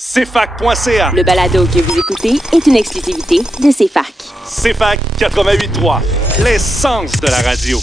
CFAC.ca. Le balado que vous écoutez est une exclusivité de CFAC. CFAC 88.3, l'essence de la radio.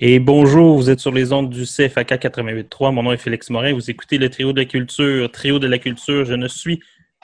Et bonjour, vous êtes sur les ondes du CFAK 88.3. Mon nom est Félix Morin. Vous écoutez le Trio de la Culture. Trio de la Culture, je ne suis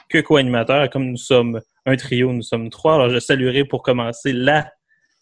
que co-animateur. Comme nous sommes un trio, nous sommes trois. Alors, je saluerai pour commencer la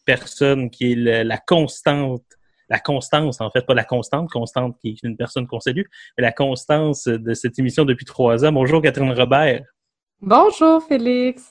personne qui est le- la constante, la constance, en fait, pas la constante, constante qui est une personne qu'on salue, mais la constance de cette émission depuis trois ans. Bonjour, Catherine Robert. Bonjour Félix.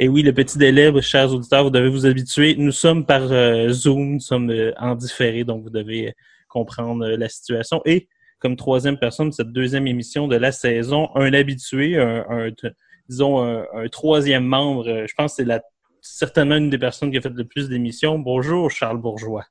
Et oui, le petit délai, chers auditeurs, vous devez vous habituer. Nous sommes par euh, Zoom, nous sommes euh, en différé, donc vous devez euh, comprendre euh, la situation. Et comme troisième personne de cette deuxième émission de la saison, un habitué, un, un- t- disons un, un troisième membre, je pense que c'est la, certainement une des personnes qui a fait le plus d'émissions. Bonjour, Charles Bourgeois.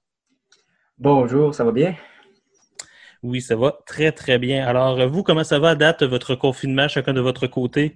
Bonjour, ça va bien? Oui, ça va très, très bien. Alors, vous, comment ça va à date, votre confinement, chacun de votre côté?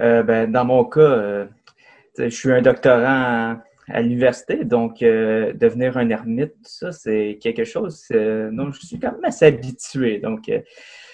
Euh, ben, dans mon cas, euh, je suis un doctorant à, l'université, donc euh, devenir un ermite, ça, c'est quelque chose dont je suis quand même assez habitué. Donc,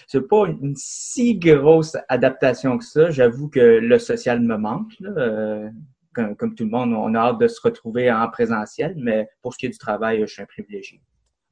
c'est pas une si grosse adaptation que ça. J'avoue que le social me manque. là. Comme, comme tout le monde, on a hâte de se retrouver en présentiel, mais pour ce qui est du travail, je suis un privilégié.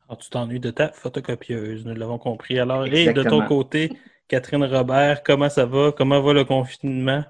Alors, tu t'ennuies de ta photocopieuse, nous l'avons compris. Alors, et de ton côté, Catherine Robert, comment ça va? Comment va le confinement?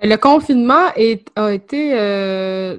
Le confinement est- a été euh,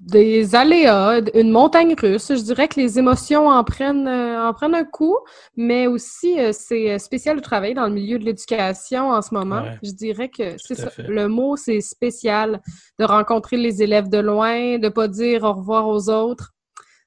des aléas, une montagne russe. Je dirais que les émotions en prennent, euh, en prennent un coup, mais aussi euh, c'est euh, spécial de travailler dans le milieu de l'éducation en ce moment. Ouais. Je dirais que c'est ça. fait. Le mot, c'est spécial de rencontrer les élèves de loin, de pas dire au revoir aux autres.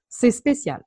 C'est spécial.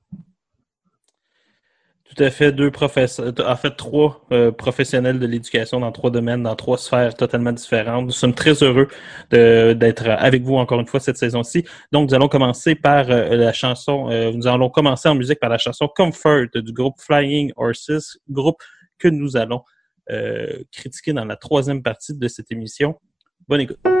Tout à fait, deux professeurs, en fait, trois euh, professionnels de l'éducation dans trois domaines, dans trois sphères totalement différentes. Nous sommes très heureux d'être avec vous encore une fois cette saison-ci. Donc, nous allons commencer par euh, la chanson, euh, nous allons commencer en musique par la chanson Comfort du groupe Flying Horses, groupe que nous allons euh, critiquer dans la troisième partie de cette émission. Bonne écoute.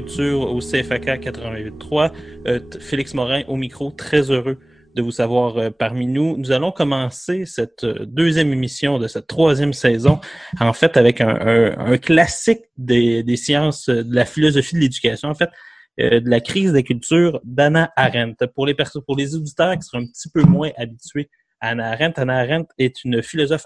Au CFAK 88.3. Euh, Félix Morin au micro, très heureux de vous savoir euh, parmi nous. Nous allons commencer cette euh, deuxième émission de cette troisième saison, en fait, avec un, classique des, sciences, de la philosophie de l'éducation, en fait, de la crise des cultures d'Anna Arendt. Pour les pour les auditeurs qui sont un petit peu moins habitués à Anna Arendt, Anna Arendt est une philosophe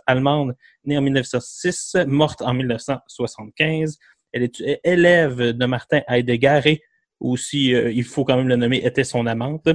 allemande née en 1906, morte en 1975. Elle est élève de Martin Heidegger et aussi, il faut quand même le nommer, était son amante.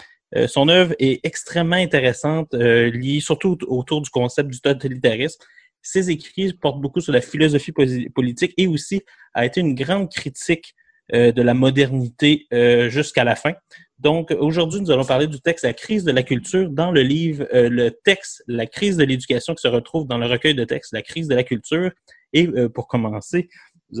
Euh, son œuvre est extrêmement intéressante, euh, liée surtout autour du concept du totalitarisme. Ses écrits portent beaucoup sur la philosophie politique et aussi a été une grande critique euh, de la modernité jusqu'à la fin. Donc, aujourd'hui, nous allons parler du texte La crise de la culture dans le livre, le texte La crise de l'éducation qui se retrouve dans le recueil de textes La crise de la culture. Et pour commencer, nous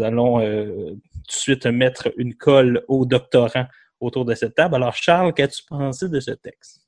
allons tout de suite mettre une colle au doctorant autour de cette table. Alors, Charles, qu'as-tu pensé de ce texte?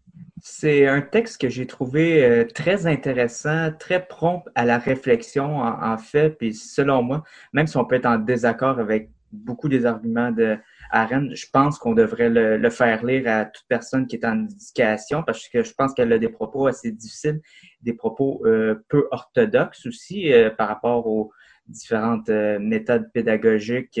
C'est un texte que j'ai trouvé euh, très intéressant, très prompt à la réflexion, en, fait. Puis, selon moi, même si on peut être en désaccord avec beaucoup des arguments de Arendt, je pense qu'on devrait le, faire lire à toute personne qui est en éducation parce que je pense qu'elle a des propos assez difficiles, des propos euh, peu orthodoxes aussi euh, par rapport aux différentes méthodes pédagogiques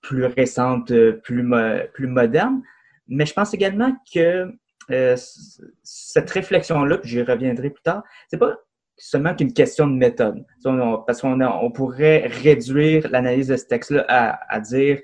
plus récente, euh, plus, plus moderne. Mais je pense également que euh, cette réflexion-là, puis j'y reviendrai plus tard, c'est pas seulement qu'une question de méthode. Parce qu'on on pourrait réduire l'analyse de ce texte-là à, dire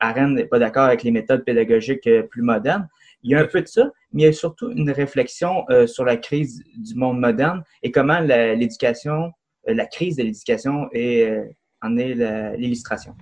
Arendt n'est pas d'accord avec les méthodes pédagogiques euh, plus modernes. Il y a un peu de ça, mais il y a surtout une réflexion sur la crise du monde moderne et comment l'éducation, la, crise de l'éducation en est l'illustration.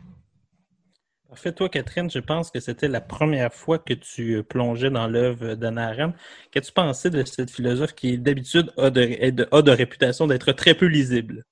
En fait, toi, Catherine, je pense que c'était la première fois que tu euh, plongeais dans l'œuvre d'Anna Arendt. Qu'as-tu pensé de cette philosophe qui, d'habitude, a de, réputation d'être très peu lisible?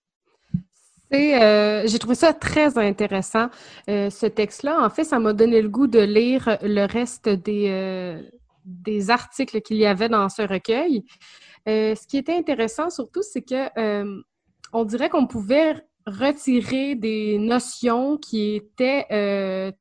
Euh, j'ai trouvé ça très intéressant, euh, ce texte-là. En fait, ça m'a donné le goût de lire le reste des, des articles qu'il y avait dans ce recueil. ce qui était intéressant surtout, c'est que on dirait qu'on pouvait retirer des notions qui étaient euh,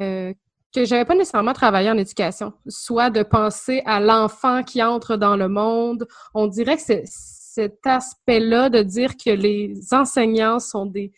euh, que j'avais pas nécessairement travaillé en éducation, soit de penser à l'enfant qui entre dans le monde. On dirait que cet aspect-là de dire que les enseignants sont des,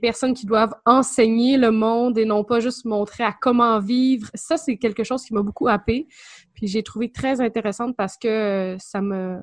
personnes qui doivent enseigner le monde et non pas juste montrer à comment vivre. Ça, c'est quelque chose qui m'a beaucoup happé. Puis j'ai trouvé très intéressante parce que ça me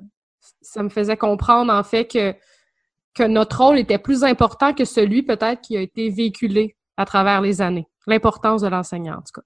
ça me faisait comprendre en fait que que notre rôle était plus important que celui peut-être qui a été véhiculé à travers les années. L'importance de l'enseignant, en tout cas.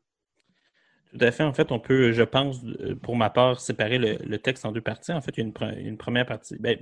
Tout à fait. En fait, on peut, je pense, pour ma part, séparer le, texte en deux parties. En fait, il y a une, première partie. Ben,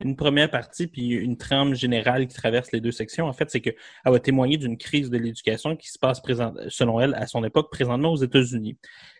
une première partie, puis une trame générale qui traverse les deux sections. En fait, c'est qu'elle va témoigner d'une crise de l'éducation qui se passe, présent, selon elle, à son époque, présentement aux États-Unis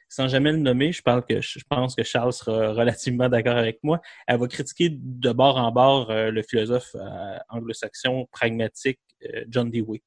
sans jamais le nommer, je, parle que, je pense que Charles sera relativement d'accord avec moi. Elle va critiquer de bord en bord euh, le philosophe euh, anglo-saxon pragmatique euh, John Dewey,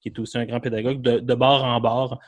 qui est aussi un grand pédagogue, de, bord en bord.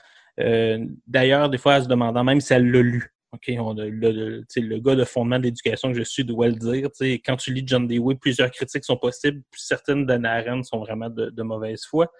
D'ailleurs, des fois, elle se demandant même si elle l'a lu. On le, le, gars de fondement de l'éducation que je suis doit le dire. Quand tu lis John Dewey, plusieurs critiques sont possibles. Certaines d'Anna Arendt sont vraiment de mauvaise foi.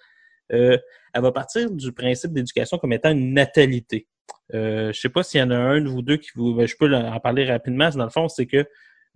elle va partir du principe d'éducation comme étant une natalité. Euh, je ne sais pas s'il y en a un de vous deux qui vous. Ben, je peux en parler rapidement. Dans le fond, c'est que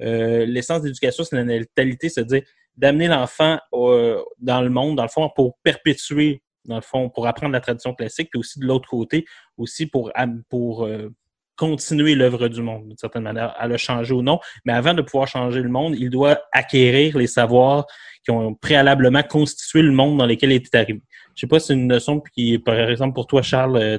euh, l'essence d'éducation, c'est la natalité, c'est-à-dire d'amener l'enfant dans le monde, dans le fond, pour perpétuer, dans le fond, pour apprendre la tradition classique, puis aussi de l'autre côté, aussi pour, pour euh, continuer l'œuvre du monde, d'une certaine manière, à le changer ou non. Mais avant de pouvoir changer le monde, il doit acquérir les savoirs qui ont préalablement constitué le monde dans lequel il est arrivé. Je sais pas si c'est une notion qui, par exemple, pour toi, Charles, euh,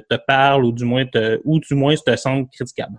te parle ou du moins te, ou du moins te semble critiquable.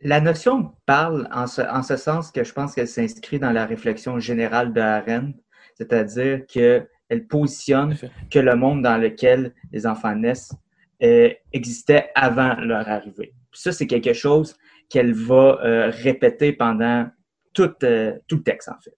La notion parle en ce, en ce sens que je pense qu'elle s'inscrit dans la réflexion générale de Arendt, c'est-à-dire qu'elle positionne que le monde dans lequel les enfants naissent euh, existait avant leur arrivée. ça, c'est quelque chose qu'elle va euh, répéter pendant tout, tout le texte, en fait.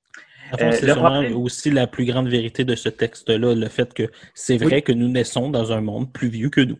Euh, c'est aussi la plus grande vérité de ce texte-là, le fait que c'est vrai que nous naissons dans un monde plus vieux que nous.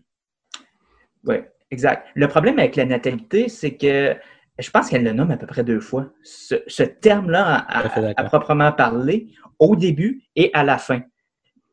Oui, exact. Le problème avec la natalité, c'est que je pense qu'elle le nomme à peu près deux fois. Ce, terme-là, à, proprement parler, au début et à la fin.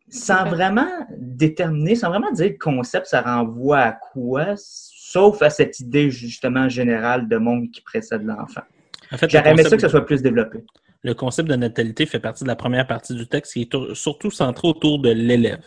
sans vraiment déterminer, sans vraiment dire le concept, ça renvoie à quoi, sauf à cette idée justement générale de monde qui précède l'enfant. En fait, J'aurais aimé ça que ça soit plus développé. Le concept de natalité fait partie de la première partie du texte qui est surtout centré autour de l'élève.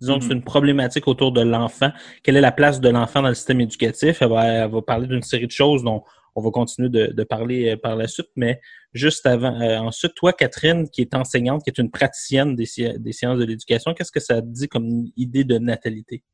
Disons que c'est mm-hmm. une problématique autour de l'enfant. Quelle est la place de l'enfant dans le système éducatif? Elle va, va parler d'une série de choses dont on va continuer de, parler euh, par la suite, mais juste avant, euh, ensuite, toi, Catherine, qui est enseignante, qui est une praticienne des, des sciences de l'éducation, qu'est-ce que ça dit comme idée de natalité?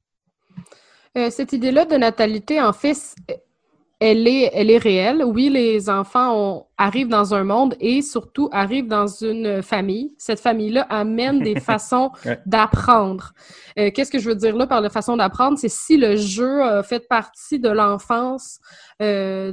Euh, cette idée-là de natalité, en fait, elle est, elle est réelle. Oui, les enfants arrivent dans un monde et surtout arrivent dans une famille. Cette famille-là amène des façons d'apprendre. Euh, qu'est-ce que je veux dire là par la façon d'apprendre? C'est si le jeu fait partie de l'enfance euh,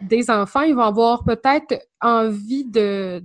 des enfants, ils vont avoir peut-être envie de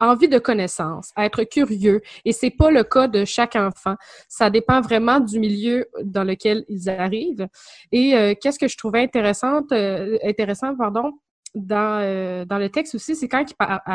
envie de connaissance, être curieux. Et c'est pas le cas de chaque enfant. Ça dépend vraiment du milieu dans lequel ils arrivent. Et euh, qu'est-ce que je trouvais intéressant, euh, intéressant pardon, dans, euh, dans le texte aussi, c'est quand il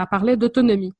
parlait d'autonomie.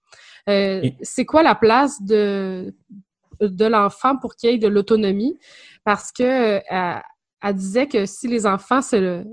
c'est quoi la place de, de l'enfant pour qu'il ait de l'autonomie? Parce que elle disait que si les enfants se,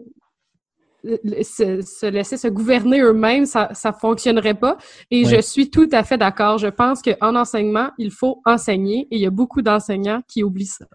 se, laisser se gouverner eux-mêmes, ça ne fonctionnerait pas. Et je suis tout à fait d'accord. Je pense qu'en enseignement, il faut enseigner et il y a beaucoup d'enseignants qui oublient ça.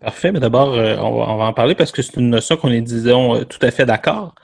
Parfait, mais d'abord, euh, on, va, en parler parce que c'est une notion qu'on est, disons, euh, tout à fait d'accord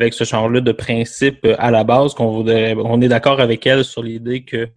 avec ce genre-là de principe euh, à la base, qu'on voudrait, on est d'accord avec elle sur l'idée que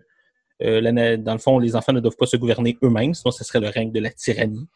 dans le fond, les enfants ne doivent pas se gouverner eux-mêmes, sinon ce serait le règne de la tyrannie.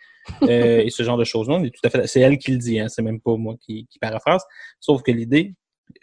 Euh, et ce genre de à fait, c'est elle qui le dit, hein, c'est même pas moi qui, qui paraphrase. Sauf que l'idée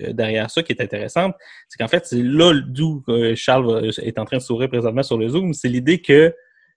euh, derrière ça qui est intéressante, c'est qu'en fait, c'est là d'où euh, Charles est en train de sourire présentement sur le Zoom, c'est l'idée que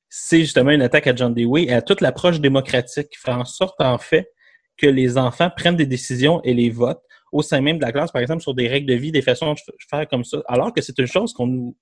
c'est justement une attaque à John Dewey et à toute l'approche démocratique qui fait en sorte, en fait, que les enfants prennent des décisions et les votent au sein même de la classe, par exemple, sur des règles de vie, des façons de faire comme ça, alors que c'est une chose qu'on nous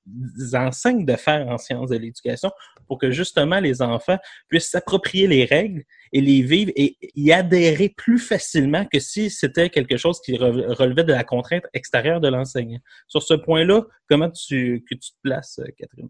enseigne de faire en sciences de l'éducation pour que justement les enfants puissent s'approprier les règles et les vivre et y adhérer plus facilement que si c'était quelque chose qui relevait de la contrainte extérieure de l'enseignant. Sur ce point-là, comment tu, que tu te places, Catherine?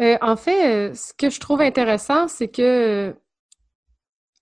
Euh, en fait, euh, ce que je trouve intéressant, c'est que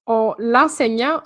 l'enseignant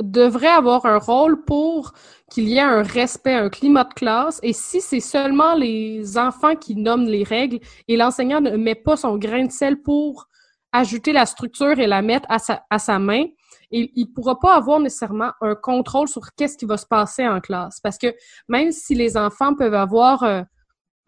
devrait avoir un rôle pour qu'il y ait un respect, un climat de classe. Et si c'est seulement les enfants qui nomment les règles et l'enseignant ne met pas son grain de sel pour ajouter la structure et la mettre à sa, à sa main, il ne pourra pas avoir nécessairement un contrôle sur qu'est-ce qui va se passer en classe. Parce que même si les enfants peuvent avoir euh,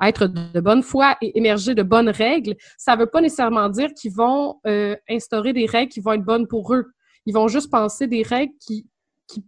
être de bonne foi et émerger de bonnes règles, ça ne veut pas nécessairement dire qu'ils vont euh, instaurer des règles qui vont être bonnes pour eux. Ils vont juste penser des règles qui,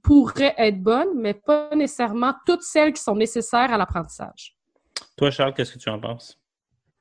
pourraient être bonnes, mais pas nécessairement toutes celles qui sont nécessaires à l'apprentissage. Toi, Charles, qu'est-ce que tu en penses?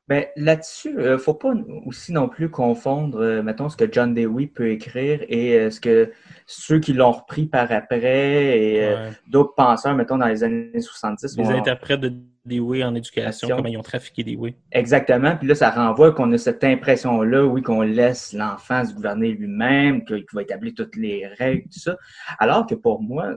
Ben, là-dessus, il euh, ne faut pas aussi non plus confondre, euh, mettons, ce que John Dewey peut écrire et euh, ce que ceux qui l'ont repris par après et d'autres penseurs, mettons, dans les années 70. Les interprètes de Dewey en éducation, comment ils ont trafiqué Dewey. Exactement. Puis là, ça renvoie qu'on a cette impression-là, oui, qu'on laisse l'enfant se gouverner lui-même, qu'il va établir toutes les règles, tout ça. Alors que pour moi,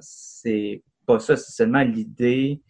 c'est pas ça, c'est seulement l'idée,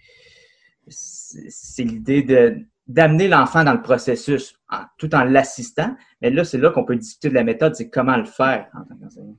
c'est l'idée de d'amener l'enfant dans le processus tout en l'assistant. Mais là, c'est là qu'on peut discuter de la méthode, c'est comment le faire en tant qu'enseignant.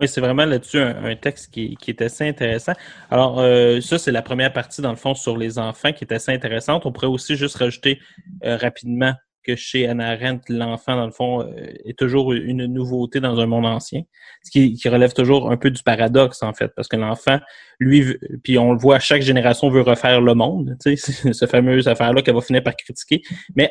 Oui, c'est vraiment là-dessus un, texte qui, est assez intéressant. Alors, euh, ça, c'est la première partie, dans le fond, sur les enfants qui est assez intéressante. On pourrait aussi juste rajouter euh, rapidement que chez Anna Arendt, l'enfant, dans le fond, euh, est toujours une nouveauté dans un monde ancien. Ce qui, relève toujours un peu du paradoxe, en fait, parce que l'enfant, lui, puis on le voit, chaque génération veut refaire le monde, tu sais, ce fameux affaire-là qu'elle va finir par critiquer. Mais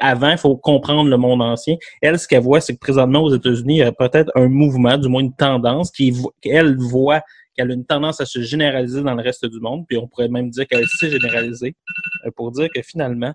avant, il faut comprendre le monde ancien. Elle, ce qu'elle voit, c'est que présentement, aux États-Unis, il y a peut-être un mouvement, du moins une tendance, qui qu'elle voit qu'elle a une tendance à se généraliser dans le reste du monde, puis on pourrait même dire qu'elle s'est généralisée, euh, pour dire que finalement,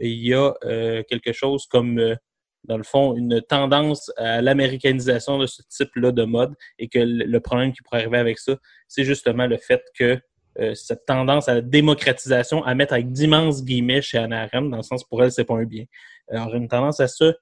il y a euh, quelque chose comme, euh, dans le fond, une tendance à l'américanisation de ce type-là de mode et que le problème qui pourrait arriver avec ça, c'est justement le fait que euh, cette tendance à la démocratisation, à mettre avec d'immenses guillemets chez Anna dans le sens pour elle, c'est pas un bien. Alors, une tendance à se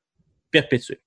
perpétuer.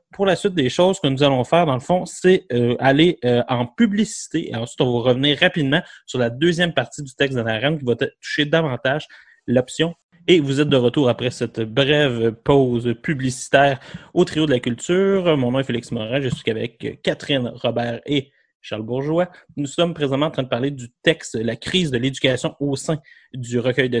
pour la suite des choses que nous allons faire, dans le fond, c'est aller en publicité. Et ensuite, on va revenir rapidement sur la deuxième partie du texte d'Anna qui va toucher davantage l'option Et vous êtes de retour après cette brève pause publicitaire au Trio de la Culture. Mon nom est Félix Morin, je suis avec Catherine Robert et Charles Bourgeois. Nous sommes présentement en train de parler du texte La crise de l'éducation au sein du recueil de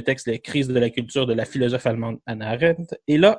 textes La crise de la culture de la philosophe allemande Anna Arendt. Et là,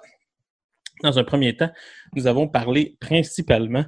dans un premier temps, nous avons parlé principalement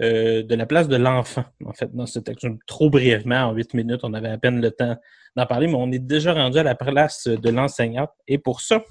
euh, de la place de l'enfant, en fait, dans ce texte. Trop brièvement, en huit minutes, on avait à peine le temps d'en parler, mais on est déjà rendu à la place de l'enseignante. Et pour ça,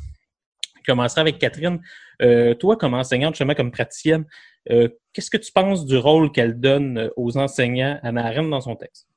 je commencerai avec Catherine. Euh, toi, comme enseignante, justement, comme praticienne, euh, qu'est-ce que tu penses du rôle qu'elle donne aux enseignants, à Arendt, dans son texte?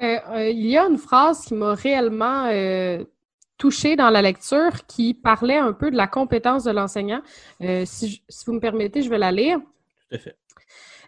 il y a une phrase qui m'a réellement touchée dans la lecture qui parlait un peu de la compétence de l'enseignant. si, si, vous me permettez, je vais la lire. Tout à fait.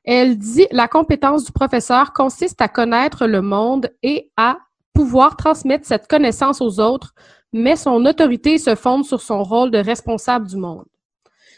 Elle dit La compétence du professeur consiste à connaître le monde et à pouvoir transmettre cette connaissance aux autres, mais son autorité se fonde sur son rôle de responsable du monde.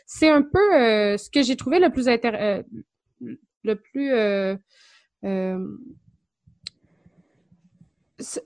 C'est un peu euh, ce que j'ai trouvé le plus intéressant, euh, le plus euh,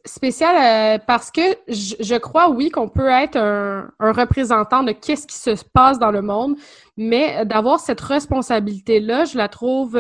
spécial parce que je, crois, oui, qu'on peut être un, représentant de qu'est-ce qui se passe dans le monde, mais d'avoir cette responsabilité-là, je la trouve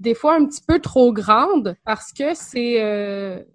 des fois un petit peu trop grande parce que c'est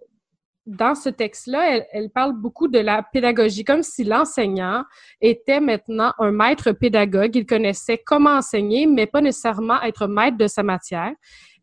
dans ce texte-là, elle, parle beaucoup de la pédagogie, comme si l'enseignant était maintenant un maître pédagogue. Il connaissait comment enseigner, mais pas nécessairement être maître de sa matière.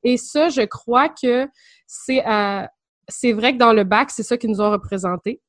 Et ça, je crois que c'est à c'est vrai que dans le bac, c'est ça qu'ils nous ont représenté.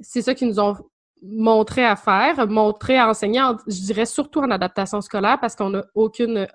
C'est ça qu'ils nous ont montré à faire, montré à enseigner, je dirais surtout en adaptation scolaire parce qu'on n'a aucune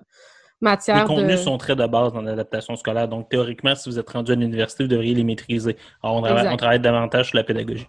matière. Les contenus sont très de base dans l'adaptation scolaire. Donc, théoriquement, si vous êtes rendu à l'université, vous devriez les maîtriser. Alors, on travaille davantage sur la pédagogie.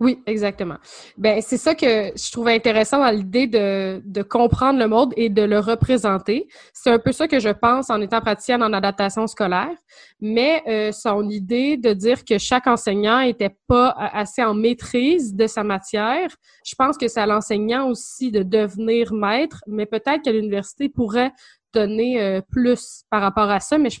Oui, exactement. Ben, c'est ça que je trouvais intéressant dans l'idée de, de, comprendre le monde et de le représenter. C'est un peu ça que je pense en étant praticienne en adaptation scolaire, mais euh, son idée de dire que chaque enseignant était pas assez en maîtrise de sa matière, je pense que c'est à l'enseignant aussi de devenir maître, mais peut-être que l'université pourrait donner euh, plus par rapport à ça, mais je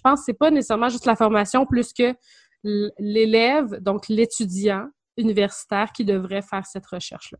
pense que c'est pas nécessairement juste la formation plus que l'élève, donc l'étudiant, universitaire qui devrait faire cette recherche-là.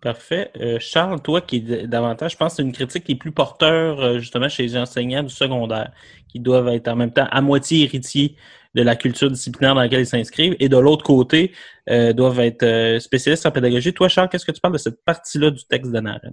Parfait. Euh, Charles, toi qui es davantage, je pense que c'est une critique qui est plus porteur euh, justement chez les enseignants du secondaire, qui doivent être en même temps à moitié héritiers de la culture disciplinaire dans laquelle ils s'inscrivent, et de l'autre côté, doivent être spécialistes en pédagogie. Toi, Charles, qu'est-ce que tu parles de cette partie-là du texte d'Anna ben,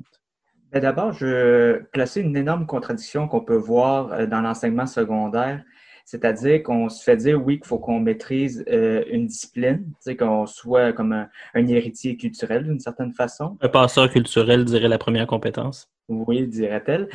D'abord, je placer une énorme contradiction qu'on peut voir dans l'enseignement secondaire c'est-à-dire qu'on se fait dire, oui, qu'il faut qu'on maîtrise euh, une discipline, qu'on soit comme un, héritier culturel d'une certaine façon. Un passeur culturel dirait la première compétence. Oui, dirait-elle.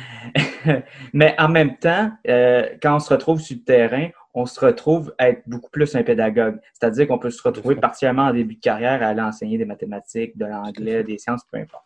Mais en même temps, euh, quand on se retrouve sur le terrain, on se retrouve à être beaucoup plus un pédagogue. C'est-à-dire qu'on peut se retrouver partiellement en début de carrière à aller enseigner des mathématiques, de l'anglais, des sciences, peu importe.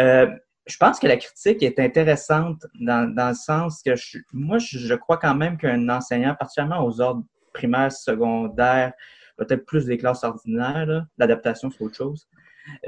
Euh, je pense que la critique est intéressante dans, dans le sens que je, moi, je, crois quand même qu'un enseignant, particulièrement aux ordres primaires, secondaires, peut-être plus des classes ordinaires, l'adaptation, c'est autre chose,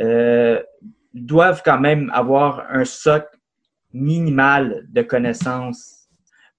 euh, doivent quand même avoir un socle minimal de connaissances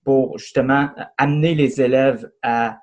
pour justement amener les élèves à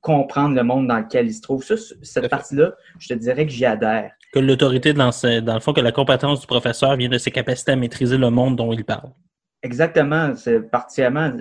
comprendre le monde dans lequel ils se trouvent. Ça, cette partie-là, je te dirais que j'y adhère. Que l'autorité l'enseignant, dans le fond, que la compétence du professeur vient de ses capacités à maîtriser le monde dont il parle. Exactement. C'est particulièrement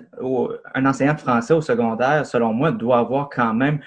un enseignant français au secondaire, selon moi, doit avoir quand même,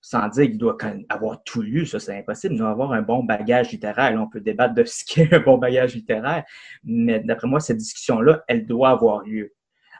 sans dire qu'il doit avoir tout lu, ça c'est impossible, il doit avoir un bon bagage littéraire. on peut débattre de ce qu'est un bon bagage littéraire, mais d'après moi, cette discussion-là, elle doit avoir lieu.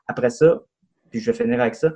Après ça, puis je vais finir avec ça,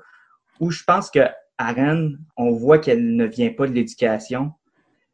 où je pense que Rennes, on voit qu'elle ne vient pas de l'éducation,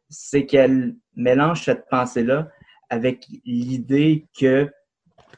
c'est qu'elle mélange cette pensée-là avec l'idée que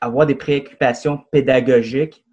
avoir des préoccupations pédagogiques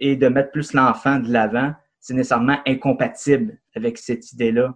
et de mettre plus l'enfant de l'avant, c'est nécessairement incompatible avec cette idée-là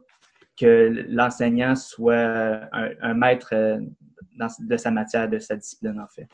que l'enseignant soit un, maître euh, de sa matière, de sa discipline, en fait.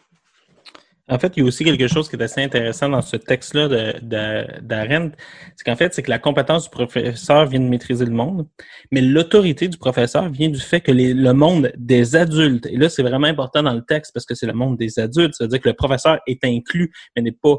En fait, il y a aussi quelque chose qui est assez intéressant dans ce texte-là d'Arendt, c'est qu'en fait, c'est que la compétence du professeur vient de maîtriser le monde, mais l'autorité du professeur vient du fait que le monde des adultes, et là, c'est vraiment important dans le texte parce que c'est le monde des adultes, c'est-à-dire que le professeur est inclus, mais n'est pas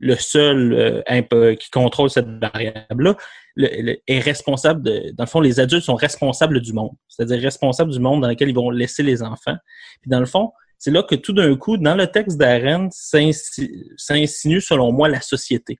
le seul euh, qui contrôle cette variable-là, est responsable de, dans le fond, les adultes sont responsables du monde, c'est-à-dire responsables du monde dans lequel ils vont laisser les enfants. Puis dans le fond, c'est là que tout d'un coup, dans le texte d'Arendt, s'insinue, selon moi, la société.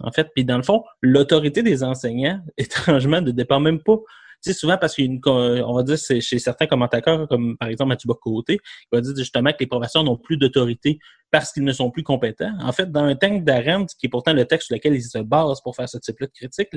En fait, puis dans le fond, l'autorité des enseignants, étrangement, ne dépend même pas tu sais, souvent parce qu'on va dire chez certains commentateurs, comme par exemple Mathieu Bocoté, il va dire justement que les professeurs n'ont plus d'autorité parce qu'ils ne sont plus compétents. En fait, dans un texte d'Arendt, qui est pourtant le texte sur lequel ils se basent pour faire ce type-là de critique,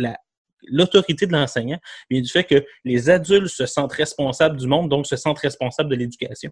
l'autorité de l'enseignant vient du fait que les adultes se sentent responsables du monde, donc se sentent responsables de l'éducation.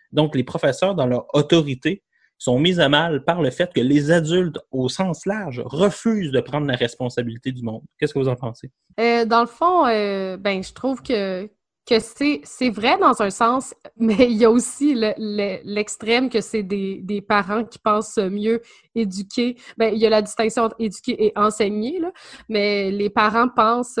Donc, les professeurs, dans leur autorité, sont mis à mal par le fait que les adultes, au sens large, refusent de prendre la responsabilité du monde. Qu'est-ce que vous en pensez? Euh, dans le fond, euh, ben, je trouve que, que c'est vrai dans un sens, mais il y a aussi l'extrême que c'est des, des, parents qui pensent mieux éduquer. Ben, il y a la distinction entre éduquer et enseigner, là, mais les parents pensent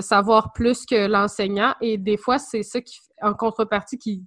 savoir plus que l'enseignant et des fois, c'est ça qui, en contrepartie qui,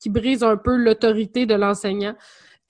qui, brise un peu l'autorité de l'enseignant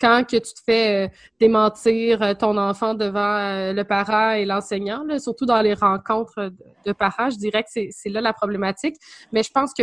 quand que tu te fais euh, démentir euh, ton enfant devant euh, le parent et l'enseignant, surtout dans les rencontres de, parents, je dirais que c'est là la problématique. Mais je pense que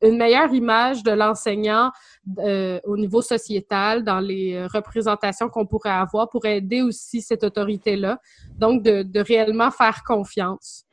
une meilleure image de l'enseignant au niveau sociétal, dans les représentations qu'on pourrait avoir, pourrait aider aussi cette autorité-là. Donc, de réellement faire confiance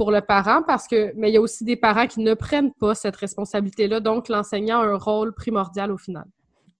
pour le parent parce que, mais il y a aussi des parents qui ne prennent pas cette responsabilité-là. Donc, l'enseignant a un rôle primordial au final.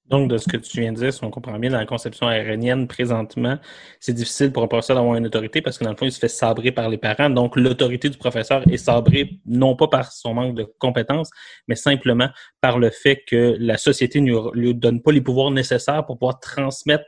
Donc, de ce que tu viens de dire, si on comprend bien, dans la conception aérienne présentement, c'est difficile pour un professeur d'avoir une autorité parce que dans il se fait sabrer par les parents. Donc, l'autorité du professeur est sabrée non pas par son manque de compétences, mais simplement par le fait que la société ne lui donne pas les pouvoirs nécessaires pour pouvoir transmettre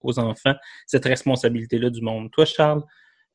aux enfants cette responsabilité-là du monde. Toi, Charles,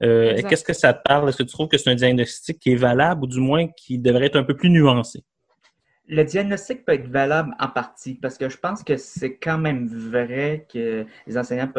euh, qu'est-ce que ça te parle? Est-ce que tu trouves que c'est un diagnostic qui est valable ou du moins qui devrait être un peu plus nuancé? Le diagnostic peut être valable en partie parce que je pense que c'est quand même vrai que les enseignants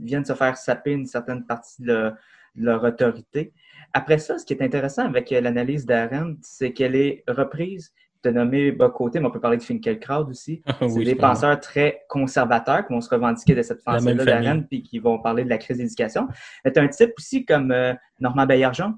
viennent se faire saper une certaine partie de leur, autorité. Après ça, ce qui est intéressant avec l'analyse d'Arendt, c'est qu'elle est reprise de nommer Bocoté, mais on peut parler de Finkelkraut aussi. c'est des penseurs très conservateurs qui vont se revendiquer de cette pensée-là d'Arendt puis qui vont parler de la crise d'éducation. Mais tu as un type aussi comme euh, Normand Baillargeon.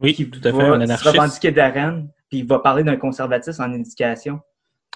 Oui, qui tout à fait, va se revendiquer d'Arendt puis il va parler d'un conservatisme en éducation.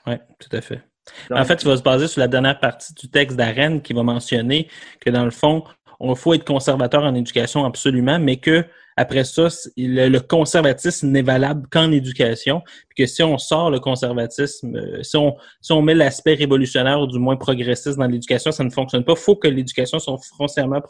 Oui, tout à fait. en fait, tu vas se baser sur la dernière partie du texte d'Arène qui va mentionner que dans le fond, on faut être conservateur en éducation absolument, mais que après ça, le, conservatisme n'est valable qu'en éducation, puis que si on sort le conservatisme, euh, si on, si on met l'aspect révolutionnaire ou du moins progressiste dans l'éducation, ça ne fonctionne pas. Il faut que l'éducation soit foncièrement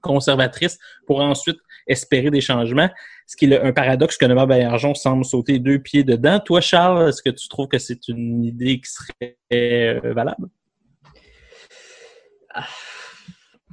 conservatrice pour ensuite espérer des changements, ce qui est un paradoxe que Nomar Baillargeon semble sauter deux pieds dedans. Toi, Charles, est-ce que tu trouves que c'est une idée qui serait euh, valable? Ah,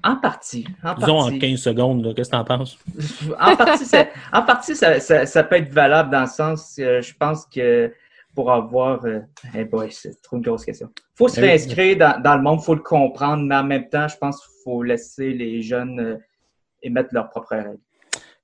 en partie. En Disons en 15 secondes, qu'est-ce que tu en penses? en partie, ça, en partie ça, peut être valable dans le sens, que je pense que pour avoir. Euh, eh boy, c'est trop une grosse question. Il faut se eh réinscrire dans, dans, le monde, il faut le comprendre, mais en même temps, je pense qu'il faut laisser les jeunes euh, émettre leurs propres règles.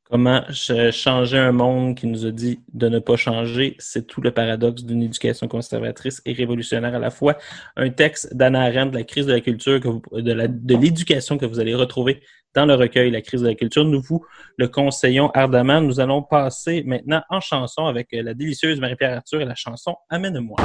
Comment changer un monde qui nous a dit de ne pas changer, c'est tout le paradoxe d'une éducation conservatrice et révolutionnaire à la fois. Un texte d'Anna Arendt de la crise de la culture, de l'éducation que vous allez retrouver dans le recueil La crise de la culture. Nous vous le conseillons ardemment. Nous allons passer maintenant en chanson avec la délicieuse Marie-Pierre Arthur et la chanson Amène-moi.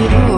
Yankee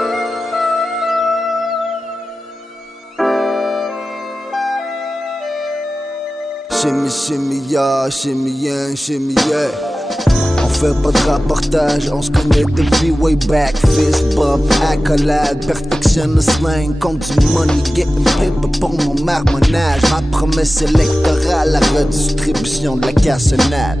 On fait pas de rapportage, on se connaît depuis way back. Fist bump, accolade, perfection le slang, compte du money, getting paper pour mon marmonnage. Ma promesse électorale, la redistribution de la cassonade.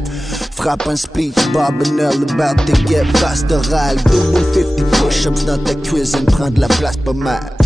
Frappe un speech, Bob about to get pastoral. Double 50 push-ups dans ta cuisine, prend de la place pas mal.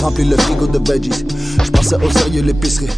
Remplis le frigo de veggies, j'pensais au sérieux l'épicerie.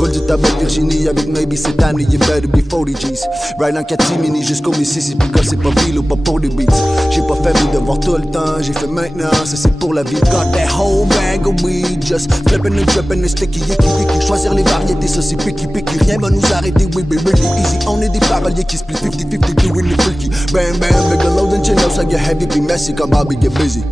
Roule du tabac Virginie avec maybe cette année, you better be 40 G's. Ride en catimini jusqu'au Mississippi, quand c'est pas ville ou pas pour les beats. J'ai pas fait mes devoirs tout le temps, j'ai fait maintenant, ça c'est pour la vie. Got that whole bag of weed, just flipping and dripping and sticky, yicky, yicky. Choisir les variétés, ça c'est picky, picky. Rien va nous arrêter, we be really easy. On est des paroliers qui split 50-50, doing the freaky. Bam, bam, big load and chill out, ça get heavy, be messy, comme Bobby get busy.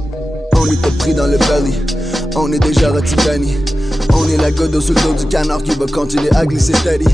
On était pris dans le belly, on est déjà rôti On est la d'eau sous le du canard qui va continuer à glisser steady.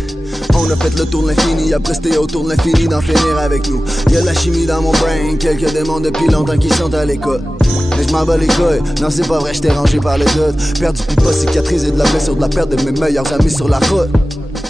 On a fait le tour de l'infini, après c'était autour de l'infini d'en finir avec nous. Y'a de la chimie dans mon brain, quelques démons depuis longtemps qui sont à l'école. Mais je m'en bats les couilles, non c'est pas vrai, j'étais rangé par le doute. Perdu puis pas cicatrisé de la blessure de la perte de mes meilleurs amis sur la route.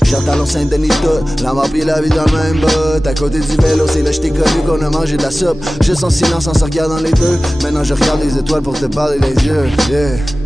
J'attends Saint-Denis tout, la mort pis la vie dans le même bout. À côté du vélo, c'est là je t'ai connu qu'on a mangé de la soupe. Juste en silence en se regardant les deux. Maintenant je regarde les étoiles pour te parler les yeux. Yeah.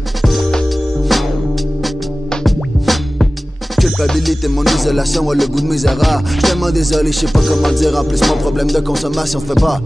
Culpabilité, mon isolation, ouais, le goût de erreurs. J't'aime désolé, je sais pas comment dire. En plus, mon problème de consommation fait pas.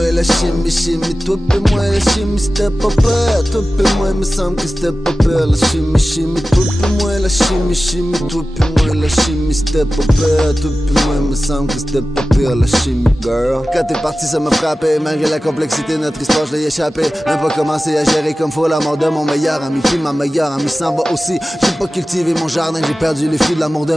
Moi la chimie, chimie, toi pis moi la chimie, c'était pas peur. Toi pis moi, me semble que c'était pas peur. La chimie, chimie, toi pis moi la chimie, chimie, toi pis moi la chimie, c'était pas peur. Toi pis moi, me semble que pas peur. La chimie, girl. Quand t'es parti, ça m'a frappé. Malgré la complexité de notre histoire, je l'ai échappé. Même pas commencé à gérer comme faut la mort de mon meilleur ami. Puis ma meilleure amie s'en va aussi. J'ai pas cultivé mon jardin, j'ai perdu les fruits de l'amour de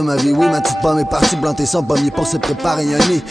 ma vie. Oui, ma petite pomme est partie planter son pommier pour se préparer un nid.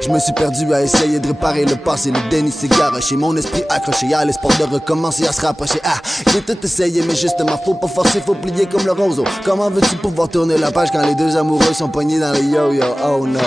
Je me suis perdu à essayer de réparer le passé, le déni s'est garoché, mon esprit accroché à l'espoir de recommencer à se rapprocher. Ah, j'ai tout essayé, mais justement, faut pas forcer, faut plier comme le roseau. Comment veux-tu pouvoir tourner la page quand les deux amoureux sont poignés dans les yo-yo? Oh no.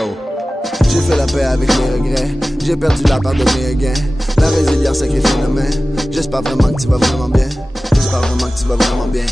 J'ai fait la paix avec mes regrets, j'ai perdu la part de mes gains. La résilience a créé phénomène. J'espère vraiment que tu vas vraiment bien. J'espère vraiment que tu vas vraiment bien.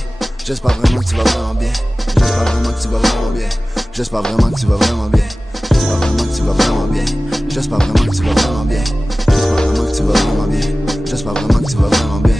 J'espère vraiment que tu vas vraiment bien. J'espère vraiment que tu vas vraiment bien. J'espère vraiment que tu vas vraiment bien. J'espère vraiment que tu vas vraiment bien. J'espère vraiment que tu vas vraiment bien. J'espère vraiment que tu vas vraiment bien. J'espère vraiment que tu vas vraiment bien.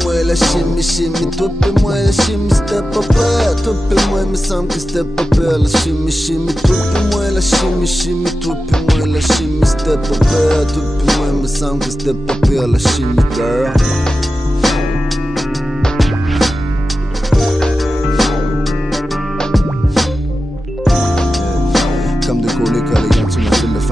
Toi la chimie, chimie, toi pis moi la chimie, c'était pas peur. Toi pis moi, me semble que c'était pas peur. La chimie, chimie, toi pis moi la chimie, chimie, toi pis moi la chimie, c'était pas peur. Toi pis moi, me semble que c'était pas peur. La chimie, girl.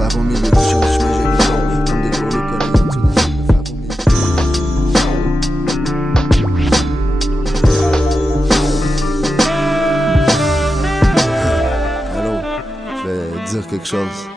Phare au milieu du du chemin Jéricho Comme de coller colléant sur la file de phare au milieu Allô, je vais dire quelque chose.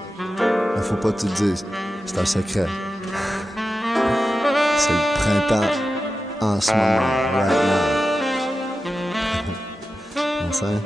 Mais faut pas que tu le dises. C'est un secret. C'est le printemps en ce moment, right now. Enceinte.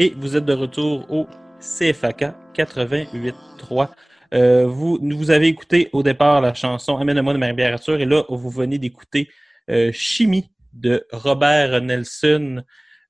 Et vous êtes de retour au CFAK 88.3. Euh, vous, avez écouté au départ la chanson Amène-moi de Marie-Pierre et là, vous venez d'écouter euh, Chimie de Robert Nelson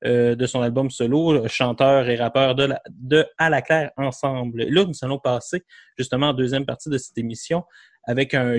euh, de son album solo, chanteur et rappeur de, À la Claire Ensemble. Là, nous allons passer justement en deuxième partie de cette émission avec un,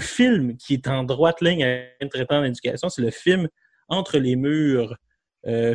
film qui est en droite ligne à traitant d'éducation. C'est le film Entre les murs,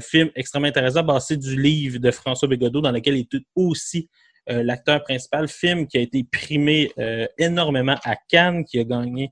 film extrêmement intéressant, basé du livre de François Bégodeau, dans lequel il est aussi euh, l'acteur principal. Film qui a été primé euh, énormément à Cannes, qui a gagné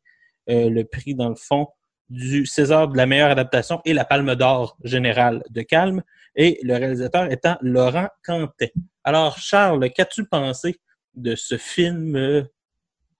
euh, le prix, dans le fond, du César de la meilleure adaptation et la Palme d'Or générale de Calme. Et le réalisateur étant Laurent Cantet. Alors, Charles, qu'as-tu pensé de ce film? euh,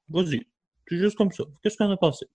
Vas-y, juste comme ça. Qu'est-ce qu'on a pensé?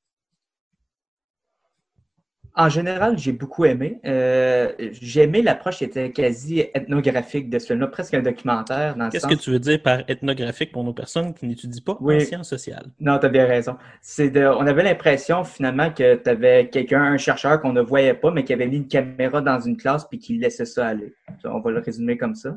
En général, j'ai beaucoup aimé. Euh, j'ai aimé l'approche qui était quasi ethnographique de ce film-là, presque un documentaire. Qu'est-ce sens- que tu veux dire par ethnographique pour nos personnes qui n'étudient pas Oui. en sciences sociales? Non, tu as bien raison. C'est de, on avait l'impression finalement que tu avais quelqu'un, un chercheur qu'on ne voyait pas, mais qui avait mis une caméra dans une classe puis qui laissait ça aller. On va le résumer comme ça.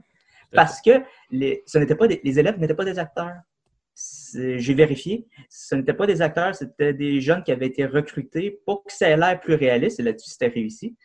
Parce que les, ce n'était pas des- les élèves n'étaient pas des acteurs. J'ai vérifié. Ce n'étaient pas des acteurs, c'était des jeunes qui avaient été recrutés pour que ça ait l'air plus réaliste. Et là-dessus, c'était réussi.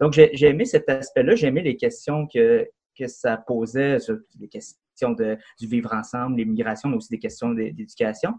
Donc, j'ai aimé cet aspect-là. J'ai aimé les questions que, que ça posait, sur les questions de, du vivre ensemble, l'immigration, mais aussi des questions d'é- d'éducation.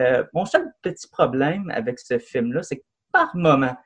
Euh, mon seul petit problème avec ce film-là, c'est que par moment,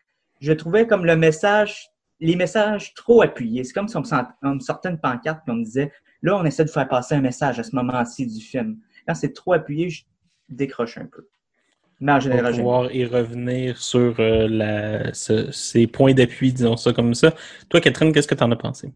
je trouvais comme le message, les messages trop appuyés. C'est comme si on me sortait une pancarte et on me disait, là, on essaie de faire passer un message à ce moment-ci du film. Quand c'est trop appuyé, je décroche un peu. Mais en On général, va j'aime. pouvoir y revenir sur euh, la, ce- ces points d'appui, disons ça comme ça. Toi, Catherine, qu'est-ce que tu en as pensé?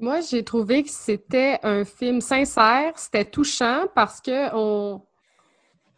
Moi, j'ai trouvé que c'était un film sincère, c'était touchant parce que on,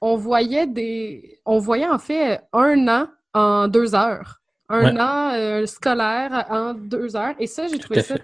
on voyait des, on voyait en fait un an en deux heures, un Ouais. an euh, scolaire en deux heures, et ça, j'ai trouvé ça fait.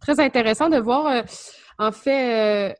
très intéressant de voir euh, en fait euh,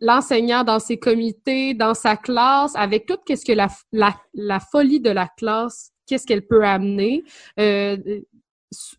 l'enseignant dans ses comités, dans sa classe, avec tout qu'est-ce que la, la, la folie de la classe, qu'est-ce qu'elle peut amener, Euh,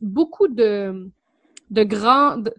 beaucoup de de grands de,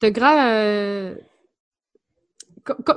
de grands euh,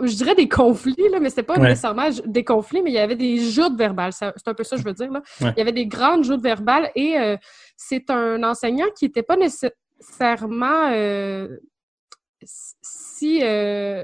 je dirais des conflits, là, mais c'était pas Ouais. nécessairement des conflits, mais il y avait des joutes verbales. C'est un peu ça que je veux dire. Là. Ouais. Il y avait des grandes joutes verbales et euh, c'est un enseignant qui n'était pas nécessairement euh, si euh,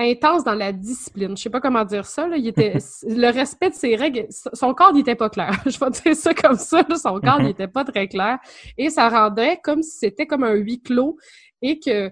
intense dans la discipline. Je sais pas comment dire ça. Là. Il était, le respect de ses règles, son corps n'était pas clair. Je vais dire ça comme ça. là. Son corps Mhm. n'était pas très clair. Et ça rendait comme si c'était comme un huis clos et que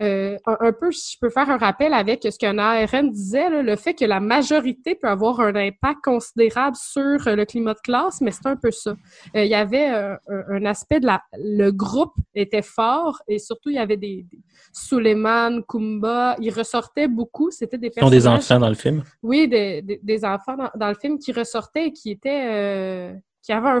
euh, un, un peu, si je peux faire un rappel avec ce qu'un ARN disait, là, le fait que la majorité peut avoir un impact considérable sur euh, le climat de classe, mais c'est un peu ça. Euh, il y avait euh, un, aspect de la... Le groupe était fort et surtout, il y avait des... des Suleiman, Kumba, ils ressortaient beaucoup. C'était des Ils ont des enfants dans le film. Oui, des, des- des enfants dans, dans le film qui ressortaient et qui étaient... qui avaient un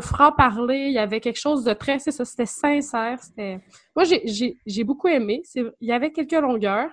franc-parler, il y avait quelque chose de très... C'est ça, c'était sincère, c'était... Moi, j'ai- j'ai j'ai beaucoup aimé. Il y avait quelques longueurs,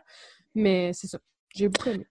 mais c'est ça. J'ai beaucoup aimé.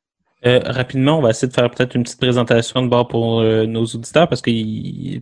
Euh, rapidement, on va essayer de faire peut-être une petite présentation de bord pour euh, nos auditeurs parce que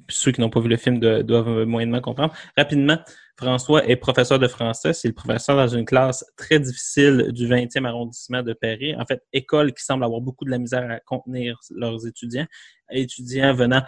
ceux qui n'ont pas vu le film do- doivent euh, moyennement comprendre. Rapidement, François est professeur de français. C'est le professeur dans une classe très difficile du 20e arrondissement de Paris. En fait, école qui semble avoir beaucoup de la misère à contenir leurs étudiants. Étudiants venant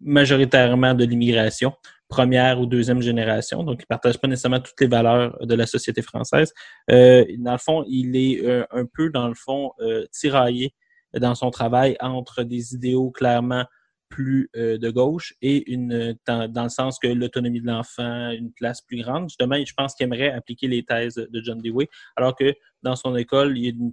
majoritairement de l'immigration, première ou deuxième génération. Donc, ils ne partagent pas nécessairement toutes les valeurs de la société française. Euh, dans le fond, il est euh, un peu, dans le fond, euh, tiraillé dans son travail entre des idéaux clairement plus euh, de gauche et une dans, dans le sens que l'autonomie de l'enfant, une place plus grande. Justement, je pense qu'il aimerait appliquer les thèses de John Dewey, alors que dans son école, il y a une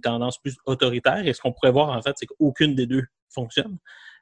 tendance plus autoritaire. Et ce qu'on pourrait voir, en fait, c'est qu'aucune des deux fonctionne.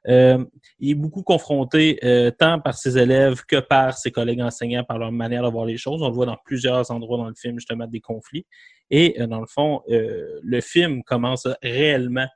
Euh, il est beaucoup confronté euh, tant par ses élèves que par ses collègues enseignants, par leur manière de voir les choses. On le voit dans plusieurs endroits dans le film, justement, des conflits. Et euh, dans le fond, le film commence réellement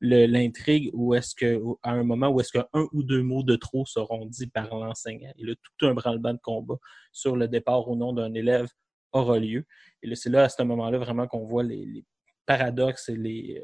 le- l'intrigue où est-ce que, à un moment où est-ce qu'un ou deux mots de trop seront dits par l'enseignant. Et là, tout un branle-bas de combat sur le départ ou non d'un élève aura lieu. Et c'est là, à ce moment-là, vraiment qu'on voit les, paradoxes et les,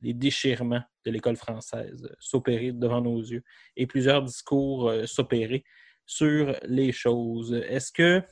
les déchirements de l'école française euh, s'opérer devant nos yeux et plusieurs discours euh, s'opérer sur les choses. Est-ce que,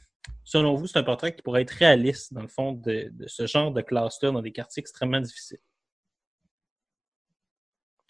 selon vous, c'est un portrait qui pourrait être réaliste, dans le fond, de, de ce genre de classe-là dans des quartiers extrêmement difficiles?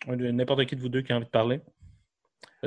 N'importe qui de vous deux qui a envie de parler?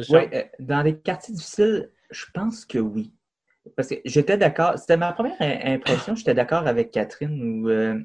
Oui, euh, dans les quartiers difficiles, je pense que oui. Parce que j'étais d'accord, c'était ma première im- impression, j'étais d'accord avec Catherine où euh,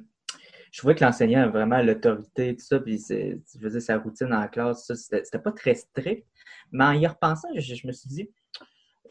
je trouvais que l'enseignant a vraiment l'autorité, tout ça, puis je veux dire, sa routine en classe, ça, c'était pas très strict. Mais en y repensant, je, me suis dit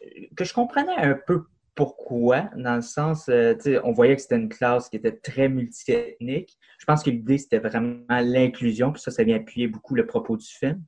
euh, que je comprenais un peu pourquoi, dans le sens, euh, on voyait que c'était une classe qui était très multiethnique. Je pense que l'idée, c'était vraiment l'inclusion, puis ça, ça vient appuyer beaucoup le propos du film.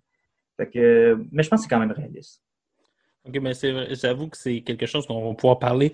Fait que, mais je pense que c'est quand même réaliste. OK, mais vrai, j'avoue que c'est quelque chose qu'on va pouvoir parler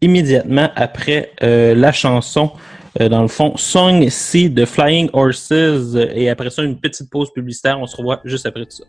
immédiatement après euh, la chanson, euh, dans le fond, Song C de Flying Horses, et après ça, une petite pause publicitaire. On se revoit juste après tout ça.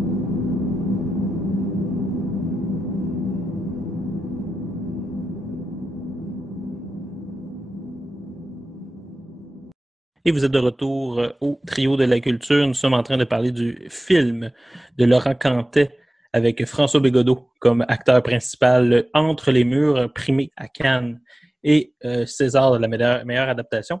Vous êtes de retour euh, au Trio de la Culture. Nous sommes en train de parler du film de Laurent Cantet avec François Bégodeau comme acteur principal Entre les murs, primé à Cannes et euh, César de la meilleure, adaptation.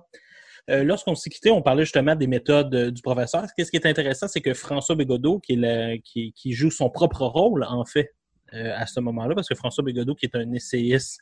Euh, Lorsqu'on s'est quitté, on parlait justement des méthodes euh, du professeur. Qu'est-ce qui est intéressant, c'est que François Bégodeau, qui, est joue son propre rôle, en fait, euh, à ce moment-là, parce que François Bégodeau, qui est un essayiste,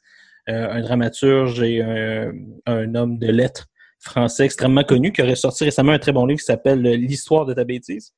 euh, un dramaturge et un homme de lettres français extrêmement connu, qui aurait sorti récemment un très bon livre qui s'appelle L'histoire de ta bêtise.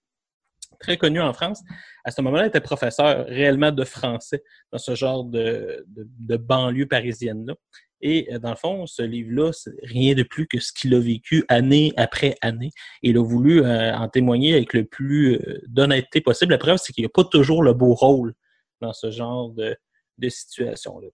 Très connu en France. À ce moment-là, il était professeur réellement de français dans ce genre de, de, banlieue parisienne-là. Et euh, dans le fond, ce livre-là, c'est rien de plus que ce qu'il a vécu année après année. Il a voulu euh, en témoigner avec le plus euh, d'honnêteté possible. La preuve, c'est qu'il n'y a pas toujours le beau rôle dans ce genre de, de situation-là.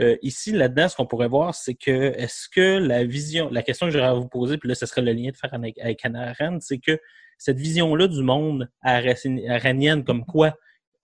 Euh, ici, là-dedans, ce qu'on pourrait voir, c'est que est-ce que la vision, la question que j'aurais à vous poser, puis là, ce serait le lien de faire avec, avec Hannah Arendt, c'est que cette vision-là du monde aranienne, comme quoi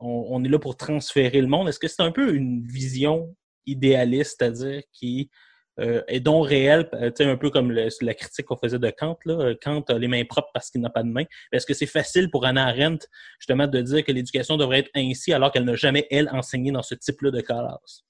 on, est là pour transférer le monde, est-ce que c'est un peu une vision idéaliste, c'est-à-dire qui euh, est donc réelle, euh, un peu comme la critique qu'on faisait de Kant, là, euh, Kant a les mains propres parce qu'il n'a pas de mains. Est-ce que c'est facile pour Hannah Arendt, justement, de dire que l'éducation devrait être ainsi alors qu'elle n'a jamais, elle, enseigné dans ce type-là de classe?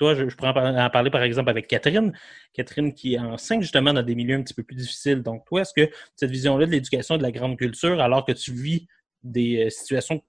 Toi, je, pourrais en parler par exemple avec Catherine. Catherine qui enseigne justement dans des milieux un petit peu plus difficiles. Donc, toi, est-ce que cette vision-là de l'éducation et de la grande culture, alors que tu vis des euh, situations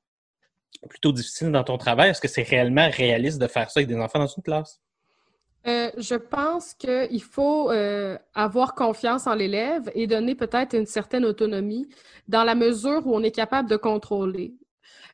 plutôt difficiles dans ton travail, est-ce que c'est réellement réaliste de faire ça avec des enfants dans une classe? Euh, je pense qu'il faut euh, avoir confiance en l'élève et donner peut-être une certaine autonomie dans la mesure où on est capable de contrôler.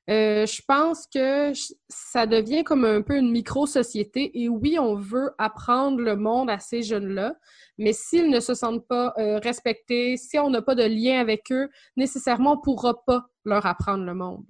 Euh, je pense que ça devient comme un peu une micro-société et oui, on veut apprendre le monde à ces jeunes-là, mais s'ils ne se sentent pas euh, respectés, si on n'a pas de lien avec eux, nécessairement, on ne pourra pas leur apprendre le monde.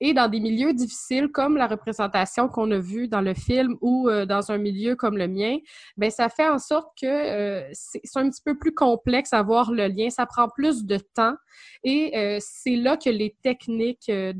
Et dans des milieux difficiles comme la représentation qu'on a vue dans le film ou euh, dans un milieu comme le mien, ben ça fait en sorte que c'est un petit peu plus complexe à voir le lien, ça prend plus de temps et c'est là que les techniques euh,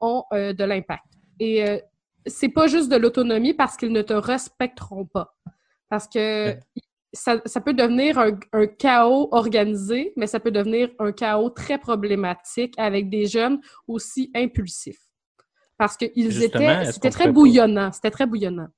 ont euh, de l'impact. Et euh, c'est pas juste de l'autonomie parce qu'ils ne te respecteront pas. Parce que Ouais. ça, ça peut devenir un, un chaos organisé, mais ça peut devenir un chaos très problématique avec des jeunes aussi impulsifs. Parce qu'ils étaient, c'était très pas- bouillonnant, c'était très bouillonnant.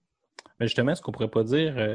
Mais justement, est-ce qu'on pourrait pas dire euh,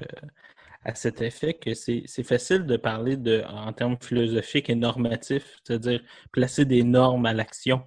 à cet effet que c'est c'est facile de parler de, en termes philosophiques et normatifs, c'est-à-dire placer des normes à l'action?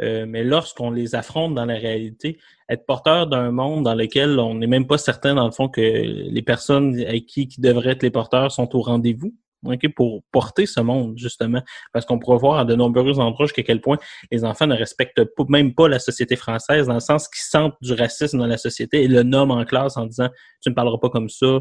Euh, mais lorsqu'on les affronte dans la réalité, être porteur d'un monde dans lequel on n'est même pas certain, dans le fond, que les personnes avec qui, qui devraient être les porteurs sont au rendez-vous, ok, pour porter ce monde, justement. Parce qu'on pourra voir à de nombreux endroits jusqu'à quel point les enfants ne respectent même pas la société française, dans le sens qu'ils sentent du racisme dans la société et le nomment en classe en disant Tu ne parleras pas comme ça, euh,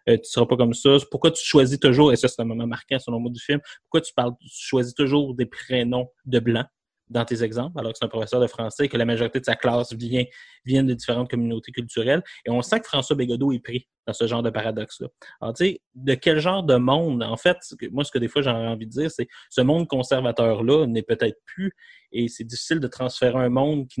tu seras pas comme ça. Pourquoi tu choisis toujours, et ça c'est un moment marquant selon moi du film, pourquoi tu parles, tu choisis toujours des prénoms de blancs? Dans tes exemples, alors que c'est un professeur de français et que la majorité de sa classe vient, viennent de différentes communautés culturelles. Et on sent que François Bégodeau est pris dans ce genre de paradoxe-là. Alors, tu de quel genre de monde, en fait, moi, ce que des fois j'ai envie de dire, c'est ce monde conservateur-là n'est peut-être plus, et c'est difficile de transférer un monde qui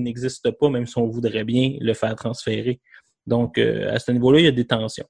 n'existe pas, même si on voudrait bien le faire transférer. Donc, euh, à ce niveau-là, il y a des tensions.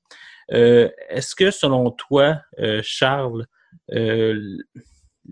Euh, Est-ce que, selon toi, euh, Charles,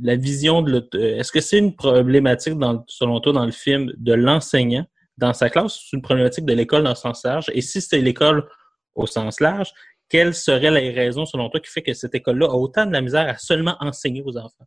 la vision de euh, Est-ce que c'est une problématique, dans, selon toi, dans le film, de l'enseignant dans sa classe ou c'est une problématique de l'école dans le sens large? Et si c'est l'école au sens large, quelles seraient les raisons, selon toi, qui fait que cette école-là a autant de la misère à seulement enseigner aux enfants?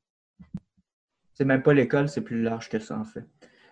C'est même pas l'école, c'est plus large que ça, en fait.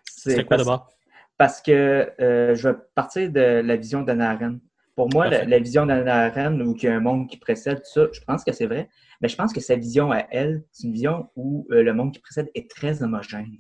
C'est quoi d'abord? Parce que euh, je vais partir de la vision d'Anna Arendt. Pour moi, la, vision d'Anna Arendt, où il y a un monde qui précède, tout ça, je pense que c'est vrai. Mais je pense que sa vision à elle, c'est une vision où euh, le monde qui précède est très homogène.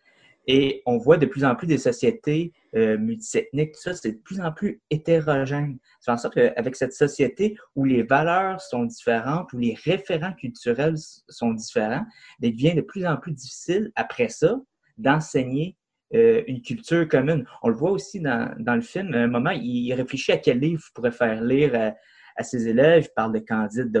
Et on voit de plus en plus des sociétés euh, multiethniques, tout ça, c'est de plus en plus hétérogène. C'est en sorte qu'avec cette société où les valeurs sont différentes, où les référents culturels sont différents, il devient de plus en plus difficile, après ça, d'enseigner euh, une culture commune. On le voit aussi dans, dans le film. À un moment, il réfléchit à quel livre il pourrait faire lire à, à ses élèves. Il parle de Candide, de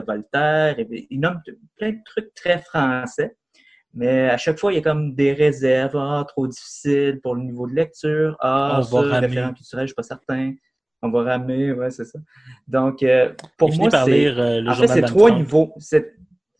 Voltaire. et il nomme plein de trucs très français. Mais à chaque fois, il y a comme des réserves. Ah, trop difficile pour le niveau de lecture. Ah, On ça, référent culturel, je suis pas certain. On va ramer, ouais, c'est ça. Donc, euh, pour Il moi, c'est... euh, En fait, c'est trois niveaux. C'est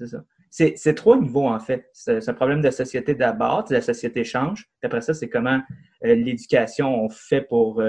ça. C'est trois niveaux, en fait. C'est un problème de société d'abord. La société change. Puis après ça, c'est comment euh, l'éducation on fait pour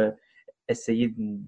essayer de,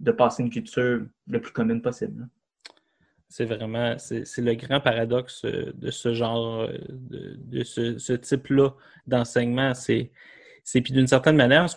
de passer une culture le plus commune possible. hein. C'est vraiment, c'est le grand paradoxe euh, de ce genre, euh, de, de ce, ce type-là d'enseignement. C'est, puis d'une certaine manière, ce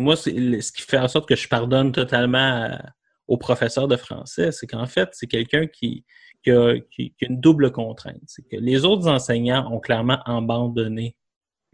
moi, ce qui fait en sorte que je pardonne totalement à- au professeur de français, c'est qu'en fait, c'est quelqu'un qui, qui- qui a une double contrainte. C'est que les autres enseignants ont clairement abandonné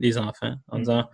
les enfants en Mm. disant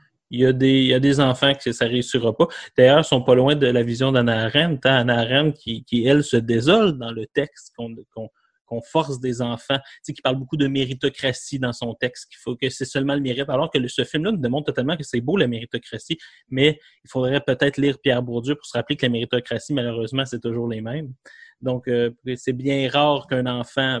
il y, a des, enfants que ça réussira pas. D'ailleurs, ils sont pas loin de la vision d'Anna Arendt. hein. Anna Arendt qui, elle, se désole dans le texte qu'on force des enfants, tu qui parle beaucoup de méritocratie dans son texte, qu'il faut que c'est seulement le mérite, alors que ce film-là nous démontre totalement que c'est beau la méritocratie, mais il faudrait peut-être lire Pierre Bourdieu pour se rappeler que la méritocratie, malheureusement, c'est toujours les mêmes. Donc, euh, c'est bien rare qu'un enfant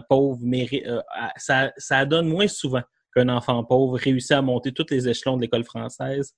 pauvre mérite. euh, ça, ça donne moins souvent qu'un enfant pauvre réussit à monter tous les échelons de l'école française,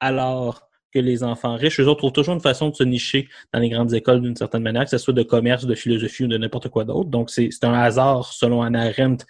alors que les enfants riches, eux autres trouvent toujours une façon de se nicher dans les grandes écoles d'une certaine manière, que ce soit de commerce, de philosophie ou de n'importe quoi d'autre. Donc, c'est un hasard selon Anna Arendt.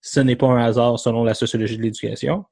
Ce n'est pas un hasard selon la sociologie de l'éducation.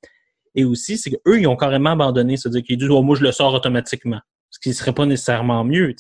Et aussi, c'est qu'eux, ils ont carrément abandonné, c'est-à-dire qu'ils disent, oh, moi, je le sors automatiquement. Ce qui ne serait pas nécessairement mieux.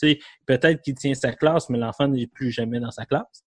Peut-être qu'il tient sa classe, mais l'enfant n'est plus jamais dans sa classe.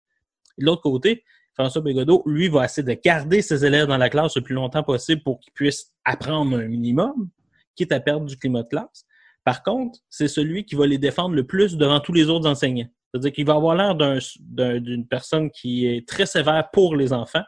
De l'autre côté, François Bégodeau, lui, va essayer de garder ses élèves dans la classe le plus longtemps possible pour qu'ils puissent apprendre un minimum, quitte à perdre du climat de classe. Par contre, c'est celui qui va les défendre le plus devant tous les autres enseignants. C'est-à-dire qu'il va avoir l'air d'un- d'un- d'une personne qui est très sévère pour les enfants,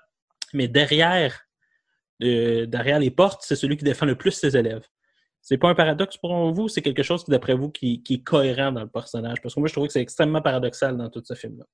mais derrière, euh, derrière les portes, c'est celui qui défend le plus ses élèves. C'est pas un paradoxe pour vous, c'est quelque chose qui, d'après vous, qui, qui est cohérent dans le personnage? Parce que moi, je trouve que c'est extrêmement paradoxal dans tout ce film-là.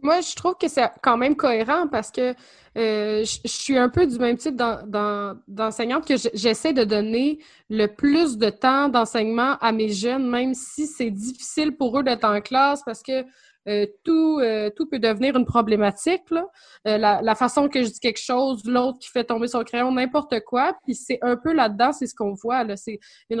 Moi, je trouve que c'est quand même cohérent parce que euh, je suis un peu du même type d'en- d'en- d'enseignante que je- j'essaie de donner le plus de temps d'enseignement à mes jeunes, même si c'est difficile pour eux d'être en classe parce que euh, tout, euh, tout peut devenir une problématique. Là. Euh, la, la façon que je dis quelque chose, l'autre qui fait tomber son crayon, n'importe quoi. Puis c'est un peu là-dedans, c'est ce qu'on voit. là. C'est une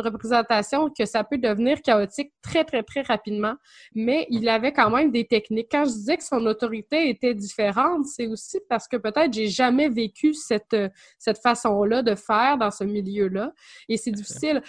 représentation que ça peut devenir chaotique très, très, très rapidement mais il avait quand même des techniques. Quand je disais que son autorité était différente, c'est aussi parce que peut-être j'ai jamais vécu cette, cette façon-là de faire dans ce milieu-là. Et c'est difficile.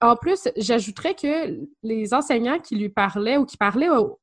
En plus, j'ajouterais que les enseignants qui lui parlaient ou qui parlaient au-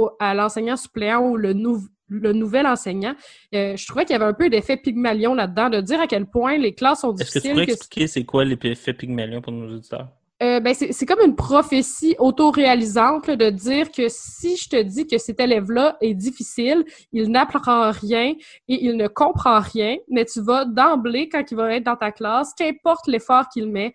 au- à l'enseignant suppléant ou le, nou- le nouvel enseignant, euh, je trouvais qu'il y avait un peu d'effet Pygmalion là-dedans, de dire à quel point les classes sont Est-ce que tu difficiles. pourrais que- expliquer c'est quoi l'effet Pygmalion pour nos auditeurs? euh, ben c'est c'est comme une prophétie autoréalisante là, de dire que si je te dis que cet élève-là est difficile, il n'apprend rien et il ne comprend rien, mais tu vas d'emblée, quand il va être dans ta classe, qu'importe l'effort qu'il met,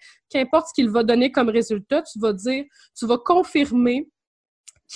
qu'importe ce qu'il va donner comme résultat, tu vas dire, tu vas confirmer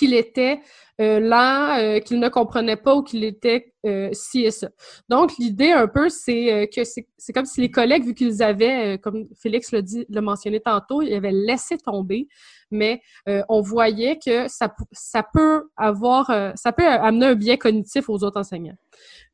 qu'il était euh, lent, euh, qu'il ne comprenait pas ou qu'il était euh, ci et ça. Donc, l'idée un peu, c'est que c'est comme si les collègues, vu qu'ils avaient, comme Félix l'a dit, mentionné tantôt, ils avaient laissé tomber, mais on voyait que ça, peut avoir, ça peut amener un biais cognitif aux autres enseignants.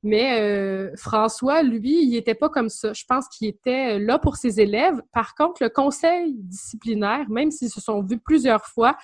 Mais François, lui, il était pas comme ça. Je pense qu'il était là pour ses élèves. Par contre, le conseil disciplinaire, même s'ils se sont vus plusieurs fois,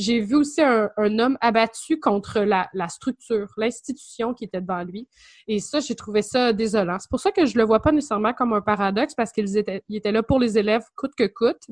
j'ai vu aussi un, homme abattu contre la, structure, l'institution qui était devant lui. Et ça, j'ai trouvé ça désolant. C'est pour ça que je le vois pas nécessairement comme un paradoxe, parce qu'ils étaient, ils étaient là pour les élèves coûte que coûte,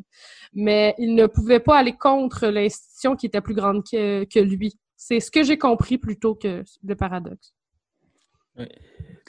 mais ils ne pouvaient pas aller contre l'institution qui était plus grande que, lui. C'est ce que j'ai compris plutôt que le paradoxe.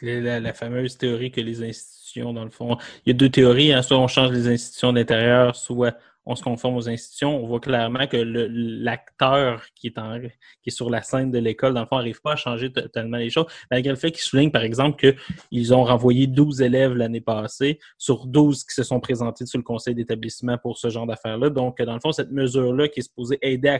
La- la fameuse théorie que les institutions, dans le fond, il y a deux théories, hein, soit on change les institutions d'intérieur, soit on se conforme aux institutions. On voit clairement que l'acteur qui est en, qui est sur la scène de l'école, dans le fond, n'arrive pas à changer totalement les choses, malgré le fait qu'il souligne, par exemple, qu'ils ont renvoyé 12 élèves l'année passée sur 12 qui se sont présentés sur le conseil d'établissement pour ce genre d'affaires-là. Donc, dans le fond, cette mesure-là qui est supposée aider à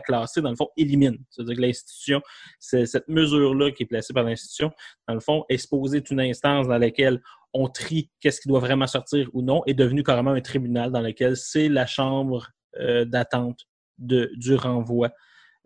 classer, dans le fond, élimine. C'est-à-dire que l'institution, c'est cette mesure-là qui est placée par l'institution, dans le fond, est être une instance dans laquelle on trie qu'est-ce qui doit vraiment sortir ou non, est devenu carrément un tribunal dans lequel c'est la chambre euh, d'attente du renvoi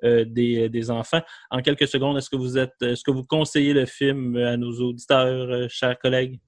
euh, des, des enfants. En quelques secondes, est-ce que vous êtes, est-ce que vous conseillez le film à nos auditeurs, euh, chers collègues?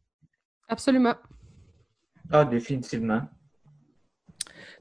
Absolument. Ah, définitivement.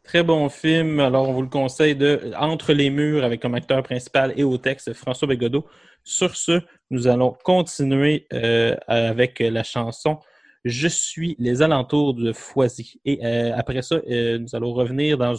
Très bon film. Alors, on vous le conseille de Entre les murs avec comme acteur principal et au texte François Bégodeau. Sur ce, nous allons continuer euh, avec euh, la chanson Je suis les alentours de Foisy. Et euh, après ça, nous allons revenir dans,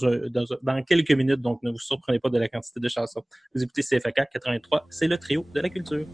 dans, quelques minutes, donc ne vous surprenez pas de la quantité de chansons. Vous écoutez CFAK 83, c'est le trio de la culture.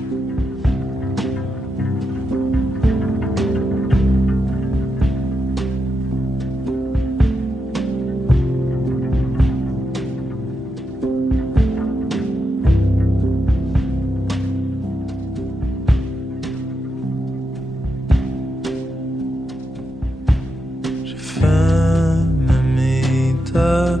femme m'étape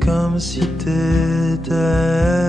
comme si t'étais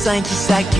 sanki sakin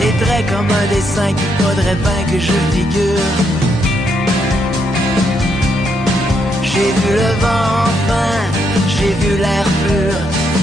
Les traits comme un dessin qu'il faudrait bien que je figure. J'ai vu le vent enfin, j'ai vu l'air pur.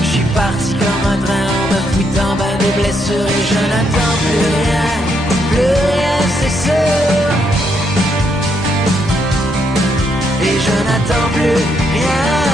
J'suis parti comme un train en me foutant ben des blessures et je n'attends plus rien, plus rien c'est sûr. Et je n'attends plus rien.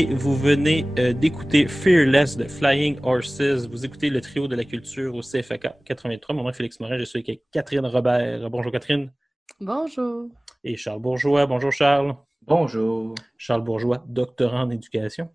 Et vous venez euh, d'écouter Fearless de Flying Horses. Vous écoutez le trio de la culture au CFAK 83. Mon nom est Félix Morin, je suis avec Catherine Robert. Bonjour Catherine. Bonjour. Et Charles Bourgeois. Bonjour Charles. Bonjour. Charles Bourgeois, doctorant en éducation.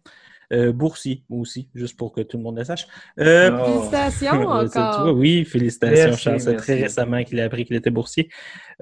Euh, boursier aussi, juste pour que tout le monde le sache. Euh, Oh. Félicitations encore. oui, félicitations, Merci, Charles. C'est très récemment qu'il a appris qu'il était boursier.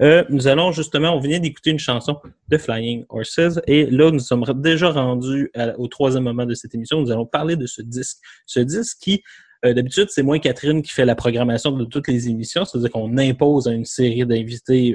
Euh, nous allons justement, on vient d'écouter une chanson de Flying Horses et là, nous sommes déjà rendus à- au troisième moment de cette émission. Nous allons parler de ce disque. Ce disque qui, euh, d'habitude, c'est moi, Catherine, qui fait la programmation de toutes les émissions. C'est-à-dire qu'on impose à une série d'invités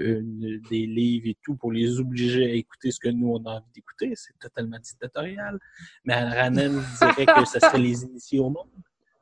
des livres et tout pour les obliger à écouter ce que nous, on a envie d'écouter. C'est totalement dictatorial. Mais Ranen dirait que ce serait les initiés au monde.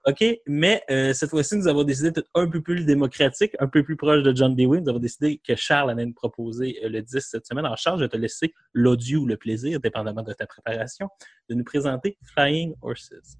OK, mais euh, cette fois-ci, nous avons décidé d'être un peu plus démocratique, un peu plus proche de John Dewey. Nous avons décidé que Charles allait nous proposer euh, le 10 cette semaine. Charles, je vais te laisser l'audio ou le plaisir, dépendamment de ta préparation, de nous présenter Flying Horses.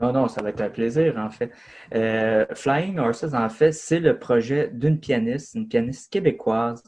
Non, non, ça va être un plaisir, en fait. Euh, Flying Horses, en fait, c'est le projet d'une pianiste, une pianiste québécoise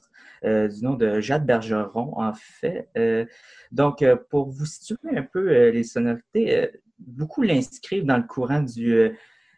euh, du nom de Jade Bergeron, en fait. Euh, donc, pour vous situer un peu les sonorités, beaucoup l'inscrivent dans le courant du,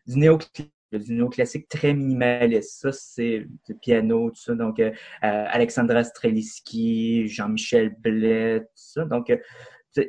du néoclassique très minimaliste. Ça, c'est le piano, tout ça. Donc, Alexandra Streliski, Jean-Michel Blais, tout ça. Donc,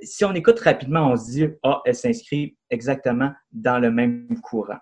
si on écoute rapidement, on se dit, ah, elle s'inscrit exactement dans le même courant.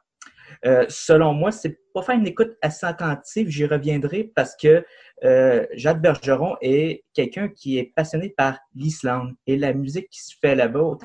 Euh, selon moi, c'est pas faire une écoute assez attentive, j'y reviendrai parce que euh, Jacques Bergeron est quelqu'un qui est passionné par l'Islande et la musique qui se fait là-bas,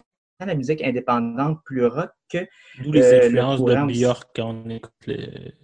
la musique indépendante, plus rock que D'où les Euh, le influences de. Björk quand on écoute le.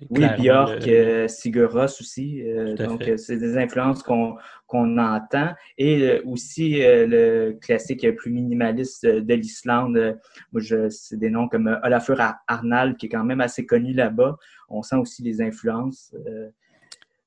oui, Björk, le- euh, Sigur Rós aussi. euh, donc, c'est des influences qu'on qu'on entend. Et aussi le classique plus minimaliste de l'Islande. moi, je- c'est des noms comme Olafur Ar- Arnald, qui est quand même assez connu là-bas. On sent aussi les influences.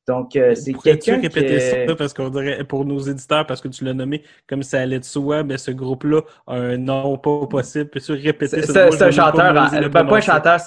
Donc, euh, c'est quelqu'un qui... répéter ça parce qu'on dirait pour nos éditeurs, parce que tu l'as nommé comme ça allait de soi, mais ce groupe-là a un nom pas possible. Peux-tu répéter ça? c'est- un pas chanteur. hein, ben, pas un chanteur.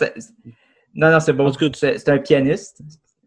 Non, non, c'est beau. Tu- C'est un pianiste.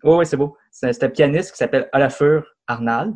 Oui, oui, c'est beau. C'est un pianiste qui s'appelle Olafur Arnald.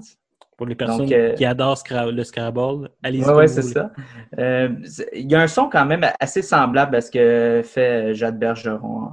Pour les personnes Donc, euh, qui adorent Scra- le Scrabble, allez-y. Oui, ouais, c'est ça. Euh, il y a un son quand même assez semblable à ce que fait Jade Bergeron.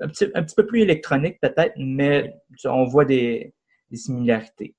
Un petit, un petit peu plus électronique peut-être, mais on voit des, des similarités.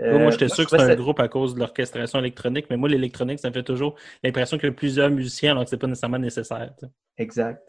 Euh, moi, j'étais sûr que c'était un groupe à cause de l'orchestration électronique, mais moi, l'électronique, ça me fait toujours l'impression qu'il y a plusieurs musiciens alors que c'est pas nécessairement nécessaire. Exact.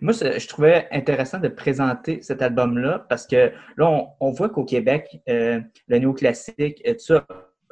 Moi, je trouvais intéressant de présenter cet album-là parce que là, on, on voit qu'au Québec, euh, le néoclassique, tout ça,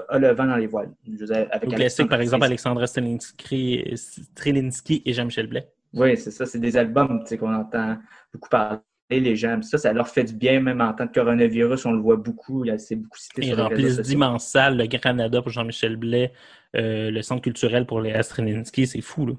a le vent dans les voiles. Je veux dire, avec Au classique, par exemple, Alexandra Strelinski, Strelinski et Jean-Michel Blais. Oui, c'est ça. C'est des albums tu sais, qu'on entend beaucoup parler, les gens. Ça, ça leur fait du bien, même en temps de coronavirus, on le voit beaucoup. C'est beaucoup cité Ils sur remplissent d'immenses salles, le Granada pour Jean-Michel Blais, euh, le Centre culturel pour les Strelinski, c'est fou, là.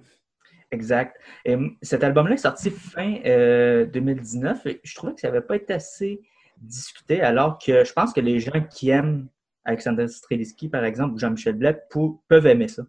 Exact. Et cet album-là est sorti fin euh, 2019 et je trouvais que ça n'avait pas été assez discuté, alors que je pense que les gens qui aiment Alexander Streliski, par exemple, ou Jean-Michel Blais, peuvent aimer ça.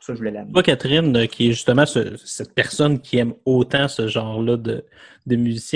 Pour ça que je voulais l'amener. Toi, Catherine, euh, qui est justement ce- cette personne qui aime autant ce genre-là de,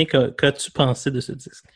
qu'a- qu'as-tu pensé de ce disque?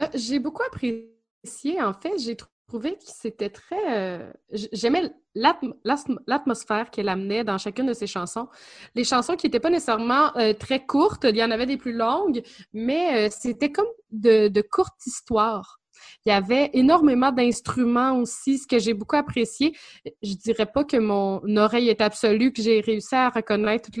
Euh, J'ai beaucoup apprécié, en fait. J'ai trouvé que c'était très... euh, J'aimais l'atmosphère qu'elle amenait dans chacune de ses chansons. Les chansons qui n'étaient pas nécessairement euh, très courtes, il y en avait des plus longues, mais euh, c'était comme de, de courtes histoires. Il y avait énormément d'instruments aussi, ce que j'ai beaucoup apprécié. Je dirais pas que mon oreille est absolue, que j'ai réussi à reconnaître tous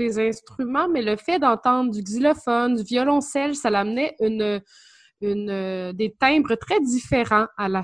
les instruments, mais le fait d'entendre du xylophone, du violoncelle, ça l'amenait une, une, des timbres très différents à la,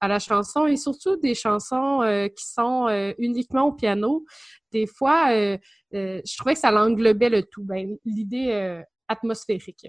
à la chanson et surtout des chansons euh, qui sont euh, uniquement au piano. Des fois, euh, je trouvais que ça l'englobait le tout, ben, l'idée atmosphérique.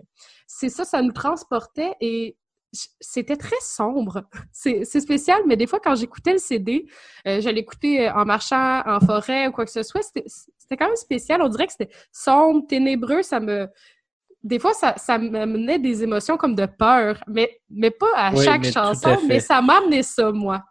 C'est ça, ça nous transportait et c'était très sombre. C'est spécial, mais des fois, quand j'écoutais le CD, euh, je l'écoutais en marchant en forêt ou quoi que ce soit, c'était quand même spécial. On dirait que c'était sombre, ténébreux, ça me des fois, ça, ça m'amenait des émotions comme de peur, mais, mais pas à Oui, chaque mais tout à chanson, mais ça m'amenait ça, moi.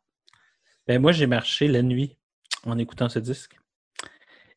Ben, moi, j'ai marché la nuit en écoutant ce disque.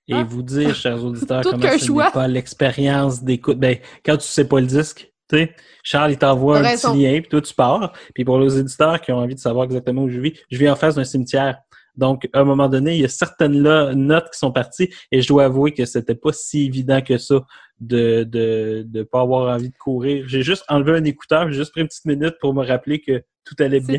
Et Ah. vous dire, chers auditeurs, comment ce n'est pas l'expérience d'écoute. Ben, quand tu sais pas le disque, tu sais, Charles, il t'envoie un raison. petit lien, puis toi, tu pars. Puis pour les éditeurs qui ont envie de savoir exactement où je vis, je vis en face d'un cimetière Donc, à un moment donné, il y a certaines là, notes qui sont parties et je dois avouer que c'était pas si évident que ça de de de pas avoir envie de courir. J'ai juste enlevé un écouteur, j'ai juste pris une petite minute pour me rappeler que tout allait bien.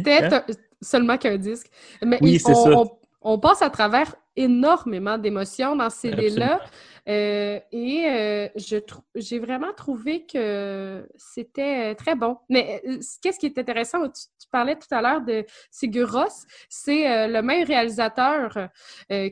C'était hein? seulement qu'un disque. Mais Oui, c'est ça. on- on passe à travers énormément d'émotions dans ce CD-là. Euh, et euh, je j'ai vraiment trouvé que c'était euh, très bon. Mais euh, qu'est-ce qui est intéressant, tu, tu parlais tout à l'heure de Sigur Rós, c'est le même réalisateur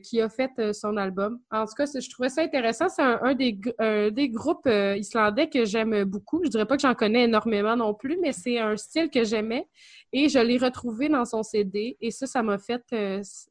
qui a fait son album. En tout cas, je trouvais ça intéressant. C'est un, un des, un des groupes islandais que j'aime beaucoup. Je dirais pas que j'en connais énormément non plus, mais c'est un style que j'aimais et je l'ai retrouvé dans son CD et ça, ça m'a fait,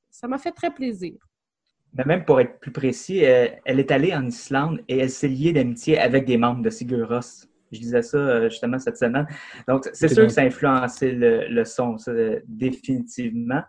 ça m'a fait très plaisir. Mais même pour être plus précis, euh, elle est allée en Islande et elle s'est liée d'amitié avec des membres de Sigur Rós. Je disais ça euh, justement cette semaine. Donc, c'est sûr que ça a influencé le, le son, ça, définitivement.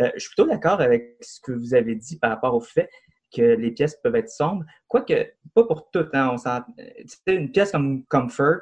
Euh, je suis plutôt d'accord avec ce que vous avez dit par rapport au fait que les pièces peuvent être sombres. Quoique, pas pour toutes. Hein, on une pièce comme Comfort,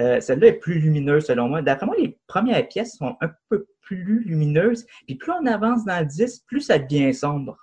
euh, celle-là est plus lumineuse selon moi. D'après moi, les premières pièces sont un peu plus lumineuses. Puis plus on avance dans le disque, plus ça devient sombre.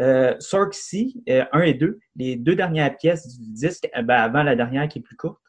Euh, Sorksy, euh, 1 et 2, les deux dernières pièces du disque, euh, ben, avant la dernière qui est plus courte,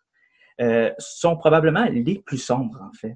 euh, sont probablement les plus sombres, en fait.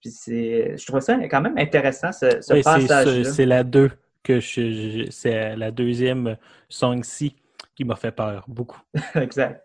Puis je trouve ça quand même intéressant, ce, ce Oui, c'est passage-là. c'est la 2 que je, je- c'est la deuxième song-ci qui m'a fait peur beaucoup. exact.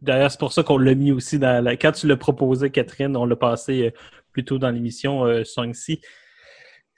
D'ailleurs, c'est pour ça qu'on l'a mis aussi dans la... Quand tu l'as proposé, Catherine, on l'a passé euh, plus tôt dans l'émission euh, Song-ci.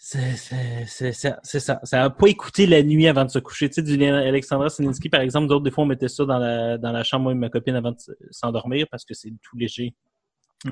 C'est c'est- c'est- ça. Ça n'a pas écouté la nuit avant de se coucher. Tu sais, du Alexandra Selinsky, par exemple, d'autres, des fois, on mettait ça dans la, dans la chambre, moi et ma copine, avant de s'endormir parce que c'est tout léger.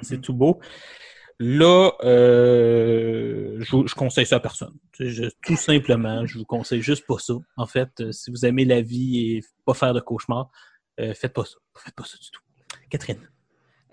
C'est tout beau. Là, euh, je, je conseille ça à personne. Je- tout simplement, je vous conseille juste pas ça. En fait, euh, si vous aimez la vie et pas faire de cauchemars, euh, faites pas ça. Faites pas ça du tout. Catherine.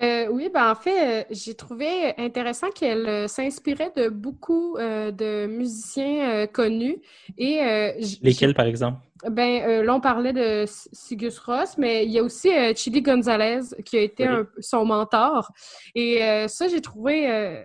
Euh, oui, ben en fait, euh, j'ai trouvé intéressant qu'elle euh, s'inspirait de beaucoup euh, de musiciens connus. Et euh, Lesquels, par exemple? Ben, euh, là, on parlait de Sigus Ross, mais il y a aussi Chili Gonzalez qui a été Oui. un- son mentor. Et euh, ça, j'ai trouvé, euh,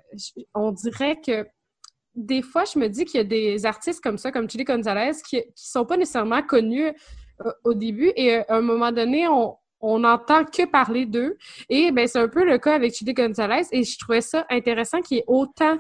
on dirait que des fois, je me dis qu'il y a des artistes comme ça, comme Chili Gonzalez, qui qui sont pas nécessairement connus au début. Et euh, à un moment donné, on on n'entend que parler d'eux. Et ben, c'est un peu le cas avec Chili Gonzalez. Et je trouvais ça intéressant qu'il y ait autant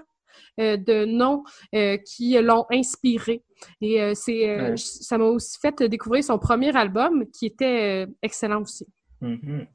euh, de noms euh, qui l'ont inspiré. Et euh, c'est, euh, Ouais. ça m'a aussi fait découvrir son premier album qui était euh, excellent aussi. Mhm.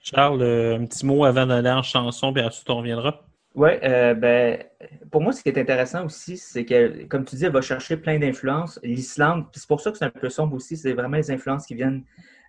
Charles, euh, un petit mot avant d'aller en chanson, puis ensuite on reviendra. Oui, ben, pour moi, ce qui est intéressant aussi, c'est que, comme tu dis, elle va chercher plein d'influences. L'Islande, puis c'est pour ça que c'est un peu sombre aussi, c'est vraiment les influences qui viennent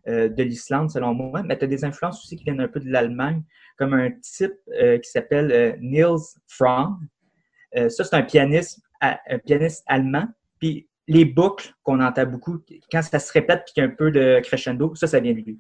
euh, de l'Islande, selon moi. Mais tu as des influences aussi qui viennent un peu de l'Allemagne, comme un type euh, qui s'appelle euh, Niels Fromm. Euh, ça, c'est un pianiste, un pianiste allemand. Puis les boucles qu'on entend beaucoup, quand ça se répète puis qu'il y a un peu de crescendo, ça, ça vient de lui.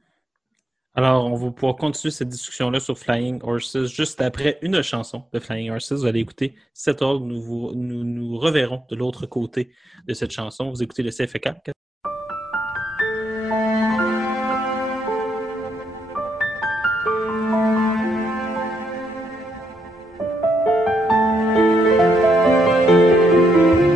Alors, on va pouvoir continuer cette discussion-là sur Flying Horses juste après une chanson de Flying Horses. Vous allez écouter cet ordre. Nous, vous- nous, nous reverrons de l'autre côté de cette chanson. Vous écoutez le CFK.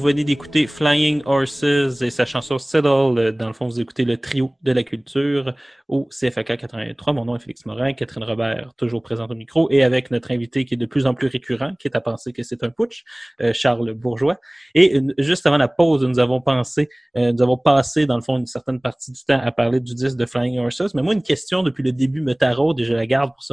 Vous venez d'écouter Flying Horses et sa chanson Settle. Euh, Dans le fond, vous écoutez le trio de la culture au CFAK 83. Mon nom est Félix Morin, Catherine Robert, toujours présente au micro, et avec notre invité qui est de plus en plus récurrent, qui est à penser que c'est un putsch, euh, Charles Bourgeois. Et juste avant la pause, nous avons pensé, euh, nous avons passé, dans le fond, une certaine partie du temps à parler du disque de Flying Horses. Mais moi, une question depuis le début me taraude et je la garde pour ce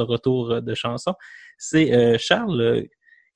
retour de chanson. C'est, Charles,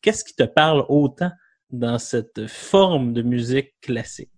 qu'est-ce qui te parle autant dans cette forme de musique classique?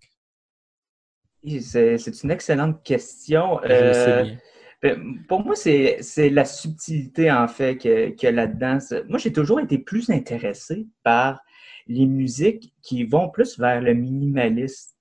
C'est une excellente question. Je le sais Euh, bien. ben, pour moi, c'est la subtilité, en fait, que- a là-dedans. Moi, j'ai toujours été plus intéressé par les musiques qui vont plus vers le minimalisme.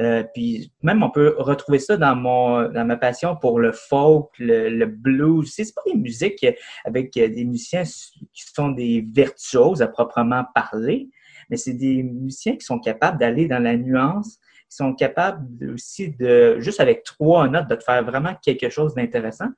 Euh, puis même, on peut retrouver ça dans, mon, dans ma passion pour le folk, le, le blues. C'est pas des musiques avec des musiciens qui sont des virtuoses à proprement parler, mais c'est des musiciens qui sont capables d'aller dans la nuance, qui sont capables aussi de, juste avec trois notes, de te faire vraiment quelque chose d'intéressant.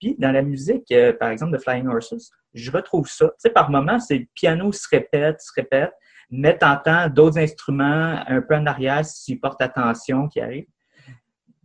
Puis dans la musique, euh, par exemple, de Flying Horses, je retrouve ça. Tu sais, par moments, c'est le piano se répète, se répète, mais t'entends d'autres instruments un peu en arrière si tu portes attention qui arrivent.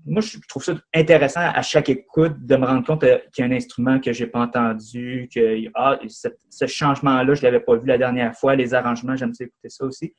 Moi, je trouve ça intéressant à chaque écoute de me rendre compte euh, qu'il y a un instrument que j'ai pas entendu, que ah, ce, changement-là, je l'avais pas vu la dernière fois, les arrangements, j'aime ça écouter ça aussi.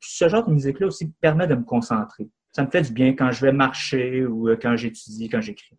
Puis ce genre de musique-là aussi permet de me concentrer. Ça me fait du bien quand je vais marcher ou euh, quand j'étudie, quand j'écris.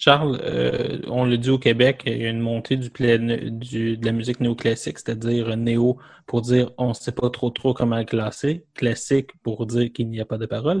Charles, euh, on le dit au Québec, il y a une montée du, de la musique néoclassique, c'est-à-dire néo pour dire on ne sait pas trop trop comment le classer, classique pour dire qu'il n'y a pas de parole.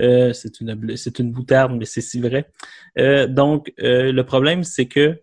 Euh, c'est une une boutarde, mais c'est si vrai. Euh, donc, le problème, c'est que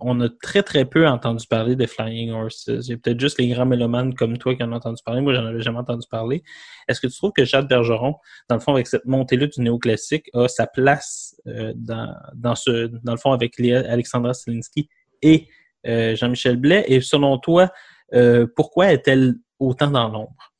on a très très peu entendu parler de Flying Horses. Il y a peut-être juste les grands mélomanes comme toi qui en ont entendu parler. Moi, j'en avais jamais entendu parler. Est-ce que tu trouves que Jacques Bergeron, dans le fond, avec cette montée-là du néoclassique, a sa place dans, dans, ce, dans le fond avec Alexandra Stilinski et euh, Jean-Michel Blais? Et selon toi, euh, pourquoi est-elle autant dans l'ombre?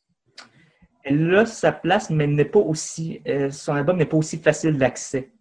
Elle a sa place, mais n'est pas aussi, euh, son album n'est pas aussi facile d'accès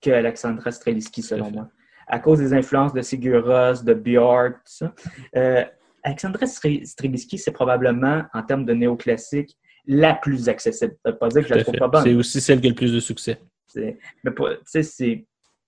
que Alexandra Streliski, selon moi. À cause des influences de Sigur Rós, de Björk, tout ça. Euh, Alexandra Stre- Streliski, c'est probablement, en termes de néoclassique, la plus accessible. Ça veut pas dire que je la trouve fait. pas bonne. C'est aussi celle qui a le plus de succès. C'est- Mais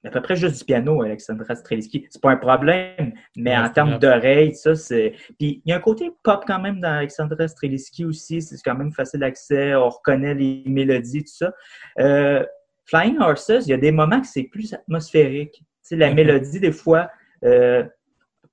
à peu près juste du piano, Alexandra Streliski. C'est pas un problème, mais Ouais, en termes d'oreille, ça, c'est. Puis il y a un côté pop quand même dans Alexandra Streliski aussi. C'est quand même facile d'accès. On reconnaît les mélodies, tout ça. Euh, Flying Horses, il y a des moments que c'est plus atmosphérique. La Mhm. mélodie, des fois, euh,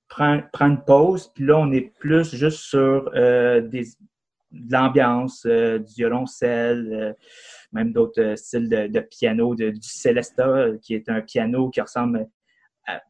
prend, prend une pause, puis là, on est plus juste sur euh, des, de l'ambiance, euh, du violoncelle, euh, même d'autres euh, styles de, de piano, de- du Celesta, qui est un piano qui ressemble à.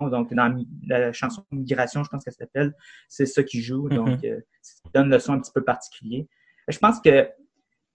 Donc, dans la chanson Migration, je pense qu'elle s'appelle, c'est ça qui joue. Donc, euh, ça donne le son un petit peu particulier. Je pense que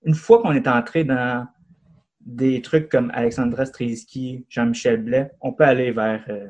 une fois qu'on est entré dans des trucs comme Alexandra Strelski, Jean-Michel Blais, on peut aller vers euh,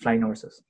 Flying Horses.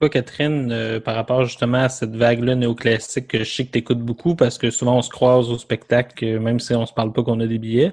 Toi, Catherine, euh, par rapport justement à cette vague-là néoclassique que je sais que tu beaucoup parce que souvent on se croise au spectacle, même si on se parle pas qu'on a des billets.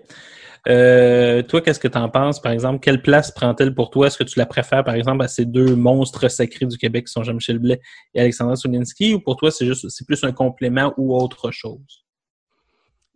Euh, toi, qu'est-ce que tu en penses, par exemple? Quelle place prend-elle pour toi? Est-ce que tu la préfères, par exemple, à ces deux monstres sacrés du Québec qui sont Jean-Michel Blais et Alexandra Solinski, ou pour toi, c'est juste c'est plus un complément ou autre chose?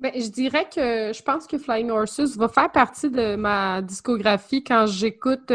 Ben, je dirais que je pense que Flying Horses va faire partie de ma discographie quand j'écoute,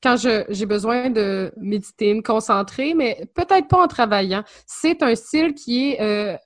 quand j'ai besoin de méditer, me concentrer, mais peut-être pas en travaillant. C'est un style qui est euh,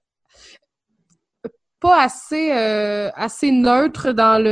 pas assez, euh, assez neutre dans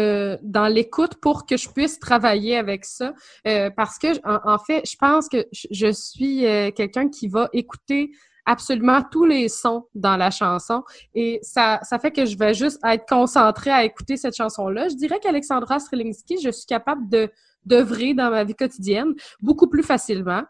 dans l'écoute pour que je puisse travailler avec ça. Euh, parce que, en, fait, je pense que je, suis quelqu'un qui va écouter absolument tous les sons dans la chanson. Et ça, ça fait que je vais juste être concentrée à écouter cette chanson-là. Je dirais qu'Alexandra Strelinski, je suis capable de d'œuvrer dans ma vie quotidienne beaucoup plus facilement.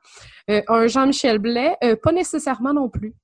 Euh, un Jean-Michel Blais, euh, pas nécessairement non plus.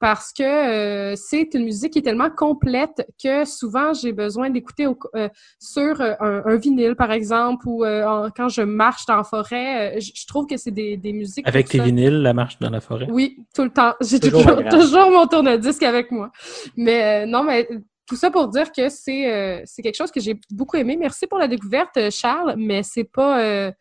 Parce que euh, c'est une musique qui est tellement complète que souvent j'ai besoin d'écouter euh, sur euh, un, un vinyle, par exemple, ou euh, en- quand je marche dans la forêt. je, je trouve que c'est des, des musiques. Avec tes ça. vinyles, la marche dans la forêt? Oui, tout le temps. J'ai Toujours toujours, agréable. toujours mon tourne-disque avec moi. Mais non, mais tout ça pour dire que c'est quelque chose que j'ai beaucoup aimé. Merci pour la découverte, Charles, mais c'est pas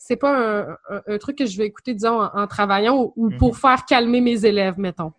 c'est pas un, un- un truc que je vais écouter, disons, en, en travaillant ou, ou pour faire calmer mes élèves, mettons.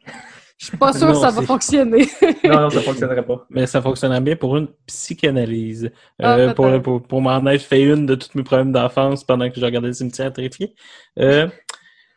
Je suis pas sûre Non, que ça va fonctionner. Non, non, ça fonctionnerait pas. Mais ça fonctionnerait bien pour une psychanalyse. Ah, Euh, pour, pour, pour m'en être fait une de tous mes problèmes d'enfance pendant que je regardais le cimetière terrifié. Euh,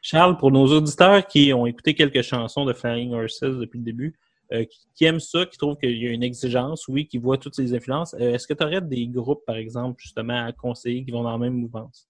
Charles, pour nos auditeurs qui ont écouté quelques chansons de Flying Horses depuis le début, euh, qui, qui aiment ça, qui trouvent qu'il y a une exigence, oui, qui voient toutes ces influences, euh, est-ce que tu aurais des groupes, par exemple, justement, à conseiller qui vont dans la même mouvance?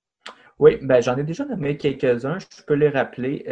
Oui, ben, j'en ai déjà nommé quelques-uns. Je peux les rappeler.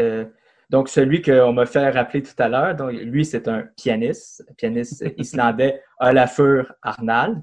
Donc, celui qu'on m'a fait rappeler tout à l'heure, donc, lui, c'est un pianiste, un pianiste islandais, Olafur Arnald.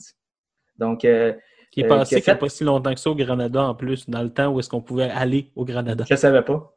Donc, euh, Qui est Euh, passé il n'y a fait- pas si longtemps que ça au Granada en plus, dans le temps où est-ce qu'on pouvait aller au Granada. je ne savais pas.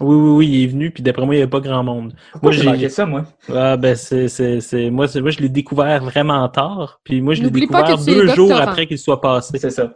Oui, oui, oui, il est venu, puis d'après moi, il n'y avait pas grand monde. Pourquoi Moi, j'ai ça, moi? Ah ben c'est c'est c'est moi c'est moi je l'ai découvert vraiment tard puis moi je l'ai découvert deux jours après qu'il soit passé. C'est ça.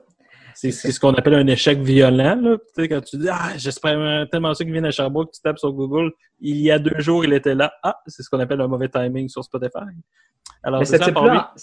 C'est ce qu'on appelle un échec violent là, tu sais quand tu dis ah j'espère tellement ça qu'il vient à Sherbrooke, tu tapes sur Google, il y a deux jours il était là. Ah, c'est ce qu'on appelle un mauvais timing sur Spotify. Alors Mais ce type-là,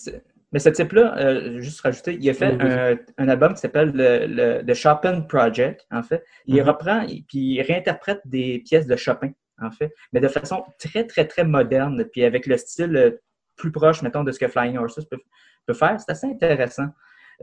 mais ce type-là, euh, juste rajouter, il a fait Oui, un, un album qui s'appelle le, le- The Chopin Project, en fait. Il Mhm. reprend, et- puis il réinterprète des pièces de Chopin, en fait, mais de façon très, très, très moderne, puis avec le style euh, plus proche, mettons, de ce que Flying Horses peut, peut faire. C'est assez intéressant.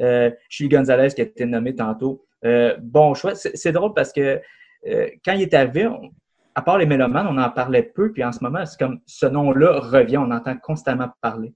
Euh, Chili Gonzalez, qui a été nommé tantôt, euh, bon choix. C'est drôle parce que euh, quand il est arrivé, on- à part les mélomanes, on en parlait peu, puis en ce moment, c'est comme ce nom-là revient, on entend constamment parler.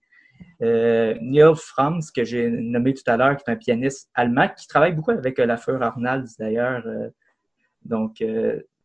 Euh, Neil Franz, que j'ai nommé tout à l'heure, qui est un pianiste allemand, qui travaille beaucoup avec euh, Lafleur Arnalds d'ailleurs. donc,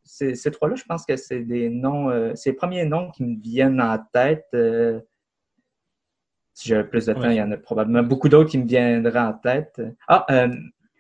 ces, trois-là, je pense que c'est des noms, c'est les premiers noms qui me viennent en tête. Si j'avais plus de temps, Ouais. il y en a probablement beaucoup d'autres qui me viendraient en tête. Ah, euh,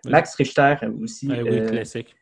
Max Richter aussi. Ah oui, euh, classique.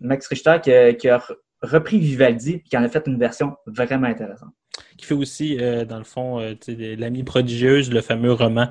Max Richter qui a, qui a re- repris Vivaldi et qui en a fait une version vraiment intéressante. Qui fait aussi euh, dans le fond l'ami prodigieuse, le fameux roman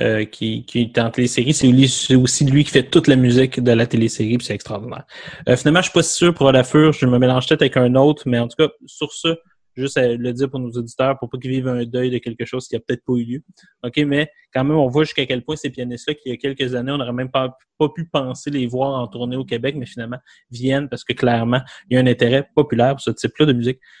euh, qui, qui est en télésérie. C'est aussi lui qui fait toute la musique de la télésérie, puis c'est extraordinaire. Euh, finalement, je suis pas si sûr pour Olafur, je me mélange peut-être avec un autre, mais en tout cas, sur ça, juste à le dire pour nos auditeurs, pour pas qu'ils vivent un deuil de quelque chose qui a peut-être pas eu lieu. OK, mais quand même, on voit jusqu'à quel point ces pianistes-là, qu'il y a quelques années, on n'aurait même pas, pas pu penser les voir en tournée au Québec, mais finalement viennent parce que clairement, il y a un intérêt populaire pour ce type-là de musique.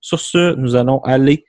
Sur ce, nous allons aller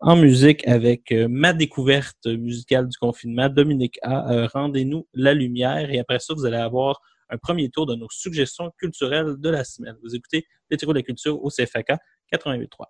en musique avec euh, ma découverte musicale du confinement, Dominique A. Euh, Rendez-nous la lumière et après ça, vous allez avoir un premier tour de nos suggestions culturelles de la semaine. Vous écoutez Les Tiroirs de la culture au CFAK 88.3.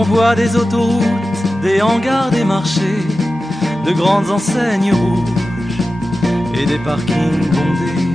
On voit des autoroutes, des hangars, des marchés, de grandes enseignes rouges et des parkings bondés.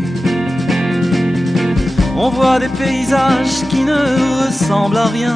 On voit des paysages qui ne ressemblent à rien,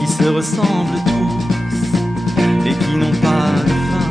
qui se ressemblent tous et qui n'ont pas de fin.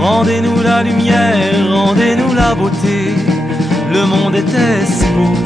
Rendez-nous la lumière, rendez-nous la beauté, le monde était si beau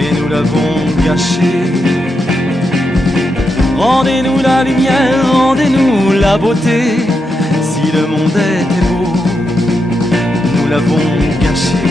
et nous l'avons gâché. Rendez-nous la lumière, rendez-nous la beauté. Si le monde était beau, nous l'avons gâché.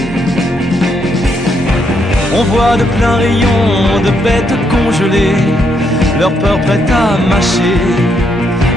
On voit de pleins rayons de bêtes congelées, leur peur prête à mâcher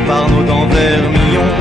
par nos dents vermillons.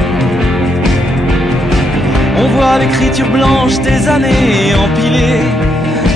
On voit l'écriture blanche des années empilées.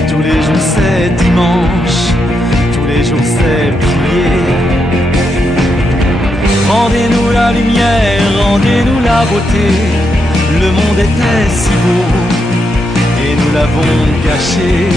Tous les jours c'est dimanche, tous les jours c'est prier. Beauté. Le monde était si beau et nous l'avons gâché.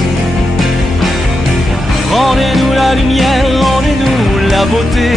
Rendez-nous la lumière, rendez-nous la beauté.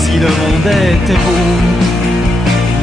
Si le monde était beau,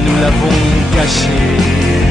nous l'avons gâché.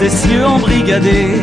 Des cieux embrigadés,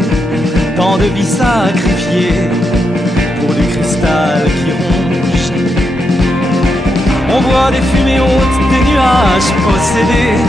tant de vies sacrifiées pour du cristal qui ronge. On voit des fumées hautes, des nuages possédés,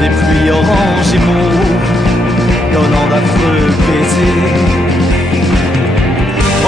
des pluies oranges et mauves, donnant d'affreux baisers.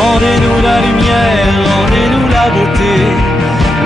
Rendez-nous la lumière, rendez-nous la beauté.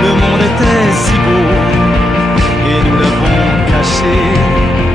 Le monde était si beau et nous l'avons caché.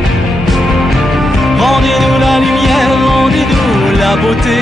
Rendez-nous la lumière, rendez-nous la beauté?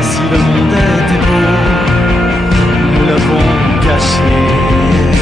Si le monde était beau, nous l'avons caché.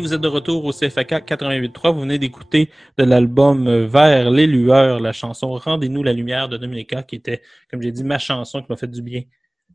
Vous êtes de retour au CFAK 88.3. Vous venez d'écouter de l'album euh, Vers les lueurs, la chanson Rendez-nous la lumière de Dominica, qui était, comme j'ai dit, ma chanson qui m'a fait du bien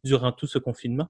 durant tout ce confinement.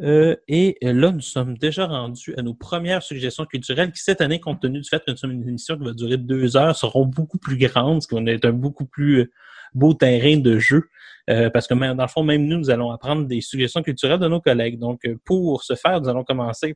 Euh, et là, nous sommes déjà rendus à nos premières suggestions culturelles qui, cette année, compte tenu du fait que nous sommes une émission qui va durer deux heures, seront beaucoup plus grandes, ce qui va être un beaucoup plus euh, beau terrain de jeu. Euh, parce que dans le fond, même nous, nous allons apprendre des suggestions culturelles de nos collègues. Donc, euh, pour ce faire, nous allons commencer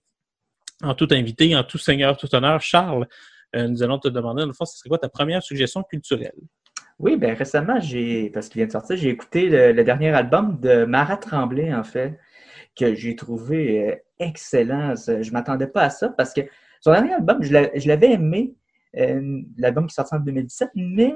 en tout invité, en tout seigneur, tout honneur. Charles, euh, nous allons te demander, dans le fond, ce serait quoi ta première suggestion culturelle? Oui, ben récemment, j'ai, parce qu'il vient de sortir, j'ai écouté le, dernier album de Marat Tremblay, en fait, que j'ai trouvé euh, excellent. Je m'attendais pas à ça parce que son dernier album, je l'a- je l'avais aimé, euh, l'album qui est sorti en 2017, mais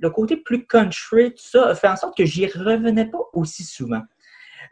le côté plus country, tout ça, fait en sorte que j'y revenais pas aussi souvent.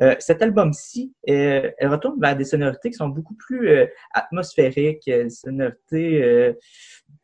Euh, cet album-ci, euh, elle retourne vers des sonorités qui sont beaucoup plus euh, atmosphériques, euh, sonorités euh,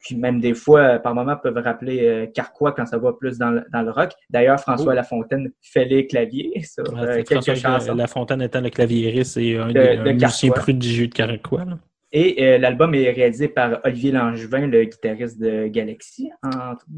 qui même des fois, par moments, peuvent rappeler euh, Carquois quand ça va plus dans le, dans le rock. D'ailleurs, François Oh. Lafontaine fait les claviers sur Ouais, quelques François chansons. Lafontaine étant le claviériste et un De- des de un musicien Carquois. prodigieux de Caracois. là. Et euh, l'album est réalisé par Olivier Langevin, le guitariste de Galaxy.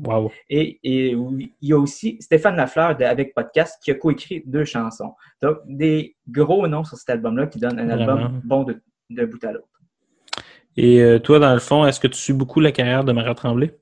Wow. Et, et oui, il y a aussi Stéphane Lafleur de Avec Podcast qui a coécrit deux chansons. Donc, des gros noms sur cet album-là qui donnent un album Vraiment. bon de, de bout à l'autre. Et euh, toi, dans le fond, est-ce que tu suis beaucoup la carrière de Marat Tremblay?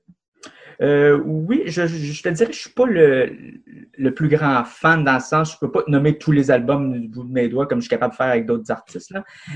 Euh, oui, je, te dirais que je suis pas le, plus grand fan dans le sens, je peux pas nommer tous les albums du bout de mes doigts comme je suis capable de faire avec d'autres artistes.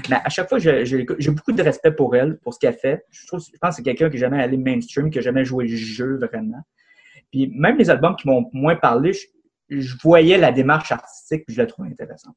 Mais à chaque fois, j'ai beaucoup de respect pour elle, pour ce qu'elle fait. Je, trouve, je pense que c'est quelqu'un qui n'a jamais allé mainstream, qui n'a jamais joué le jeu vraiment. Puis même les albums qui m'ont moins parlé, je, je voyais la démarche artistique puis je la trouvais intéressante.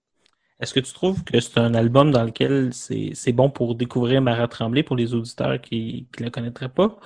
Est-ce que tu trouves que c'est un album dans lequel c'est bon pour découvrir Marat Tremblay pour les auditeurs qui ne la connaîtraient pas?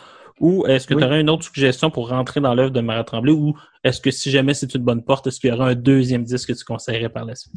Ou est-ce que Oui. tu aurais une autre suggestion pour rentrer dans l'œuvre de Marat Tremblay? Ou est-ce que si jamais c'est une bonne porte, est-ce qu'il y aura un deuxième disque que tu conseillerais par la suite?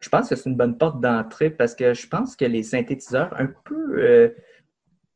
Je pense que c'est une bonne porte d'entrée parce que je pense que les synthétiseurs un peu euh,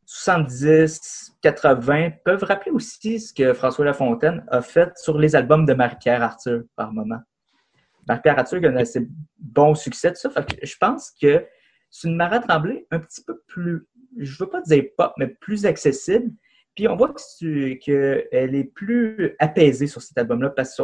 70, 80 peuvent rappeler aussi ce que François Lafontaine a fait sur les albums de Marie-Pierre Arthur par moment. Marie-Pierre Arthur a un assez bon succès de ça. Fait que je pense que c'est une Marat Tremblay un petit peu plus, je veux pas dire pop, mais plus accessible. Puis on voit que qu'elle est plus apaisée sur cet album-là parce que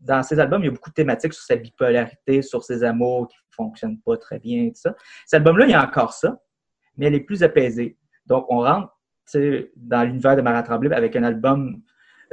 dans ses albums, il y a beaucoup de thématiques sur sa bipolarité, sur ses amours qui ne fonctionnent pas très bien, tout ça. Cet album-là, il y a encore ça, mais elle est plus apaisée. Donc, on rentre dans l'univers de Marat Tremblay avec un album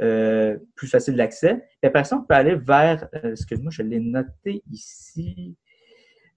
euh, plus facile d'accès. Puis après ça, on peut aller vers, euh, excuse-moi, je l'ai noté ici.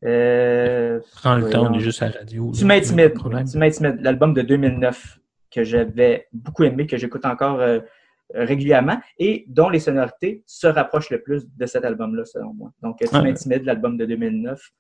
Euh, Prends le temps, on est juste à la radio. Tu m'intimides. L'album de 2009 que j'avais beaucoup aimé, que j'écoute encore euh, régulièrement et dont les sonorités se rapprochent le plus de cet album-là, selon moi. Donc, Tu Ah. m'intimides, l'album de 2009,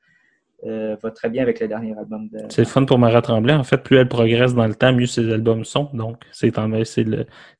euh, va très bien avec le dernier album de. C'est le fun pour Marat Tremblay. En fait, plus elle progresse dans le temps, mieux ses albums sont. Donc, c'est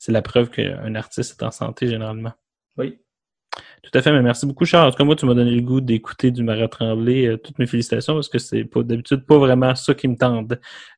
la preuve qu'un artiste est en santé généralement. Oui. Tout à fait, mais merci beaucoup, Charles. En tout moi, tu m'as donné le goût d'écouter du Marat Tremblay. Euh, toutes mes félicitations parce que c'est d'habitude pas vraiment ça qui me tente.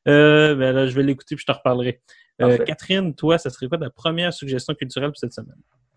Euh, ben là, je vais l'écouter puis je te reparlerai. Euh. Catherine, toi, ça serait quoi ta première suggestion culturelle pour cette semaine?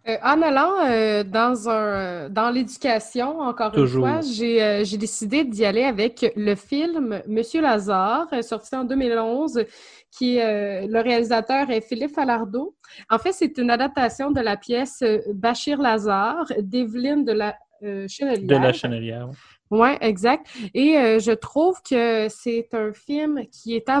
Euh, en allant euh, dans un dans l'éducation, encore Toujours. une fois, j'ai euh, j'ai décidé d'y aller avec le film Monsieur Lazare, sorti en 2011, qui est, euh, le réalisateur est Philippe Falardeau. En fait, c'est une adaptation de la pièce Bachir Lazare d'Evelyne de la euh, Chenelière. De la Chenelière. Oui, exact. Et euh, je trouve que c'est un film qui est à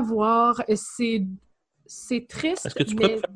voir. C'est c'est triste, Est-ce que tu mais te faire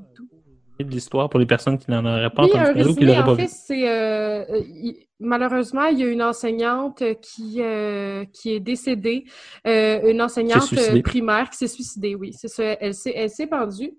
de l'histoire pour les personnes qui n'en auraient pas Oui, entendu parler ou qui l'auraient en pas fait, vu? c'est euh, euh, il- malheureusement, il y a une enseignante qui, euh, qui est décédée, euh, une enseignante primaire qui s'est suicidée, oui, c'est ça, elle s'est elle s'est pendue.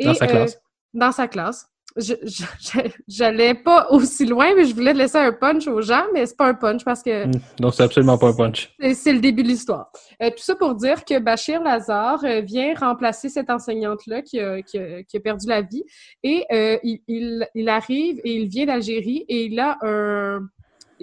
Dans sa classe. dans sa classe. Je, je- je- j'allais pas aussi loin, mais je voulais laisser un punch aux gens, mais c'est pas un punch parce que Hmm. Donc, c'est absolument pas un punch. c'est le début de l'histoire. Euh, tout ça pour dire que Bachir Lazare euh, vient remplacer cette enseignante-là qui a, qui qui a perdu la vie. Et euh, il, il- il arrive et il vient d'Algérie et il a un...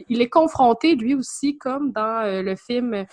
Il est confronté, lui aussi, comme dans euh, le film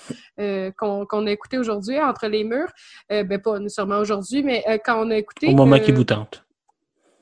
qu'on qu'on a écouté aujourd'hui, Entre les murs. Ben, pas nécessairement aujourd'hui, mais quand on a écouté... Au moment qui vous tente.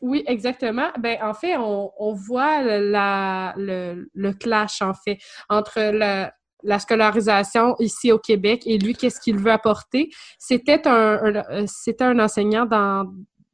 Oui, exactement. Ben, en fait, on, on voit la, le, le clash, en fait, entre la, la scolarisation ici au Québec et lui, qu'est-ce qu'il veut apporter. C'était un, un- euh, c'était un enseignant dans,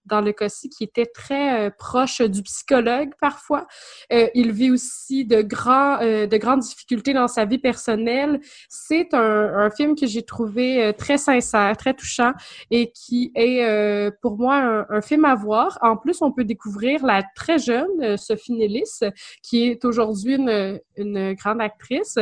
dans le cas-ci qui était très euh, proche du psychologue parfois. Euh, il vit aussi de, grands, euh, de grandes difficultés dans sa vie personnelle. C'est un, un film que j'ai trouvé euh, très sincère, très touchant et qui est euh, pour moi un, un film à voir. En plus, on peut découvrir la très jeune Sophie Nellis, qui est aujourd'hui une, une grande actrice,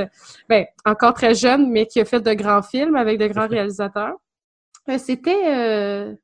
ben, encore très jeune, mais qui a fait de grands films avec de grands réalisateurs. Euh, C'était euh,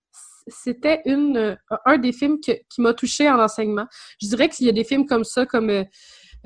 c'était une euh, un des films que- qui m'a touchée en enseignement. Je dirais qu'il y a des films comme ça, comme euh,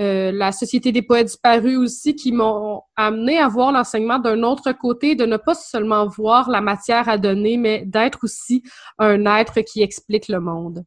euh, La Société des poètes disparus aussi, qui m'ont amené à voir l'enseignement d'un autre côté, de ne pas seulement voir la matière à donner, mais d'être aussi un être qui explique le monde.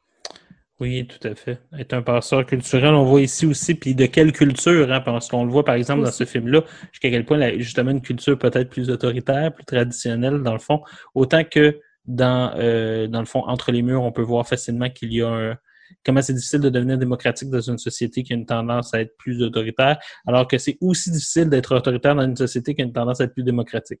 Oui, tout à fait. Être un passeur culturel, on voit ici aussi, puis de quelle culture, hein, parce qu'on le voit par exemple dans ce film-là, jusqu'à quel point la- justement une culture peut-être plus autoritaire, plus traditionnelle dans le fond, autant que dans, euh, dans le fond, entre les murs, on peut voir facilement qu'il y a un comment c'est difficile de devenir démocratique dans une société qui a une tendance à être plus autoritaire, alors que c'est aussi difficile d'être autoritaire dans une société qui a une tendance à être plus démocratique.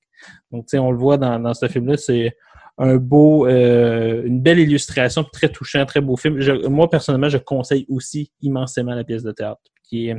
Donc, tu sais, on le voit dans, dans ce film-là, c'est un beau, euh, une belle illustration, très touchant, très beau film. Je- moi, personnellement, je conseille aussi immensément la pièce de théâtre, qui est,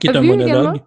qui est un monologue, également?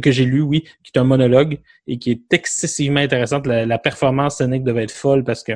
Que j'ai lu, oui, qui est un monologue et qui est excessivement intéressante. La, performance scénique devait être folle parce que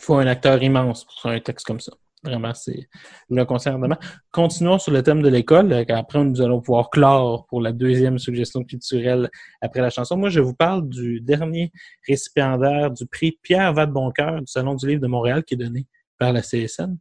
faut un acteur immense pour un texte comme ça. Vraiment, c'est le ardemment. Continuons sur le thème de l'école. Après, nous allons pouvoir clore pour la deuxième suggestion culturelle après la chanson. Moi, je vous parle du dernier récipiendaire du prix Pierre Vadeboncoeur du Salon du Livre de Montréal qui est donné par la CSN.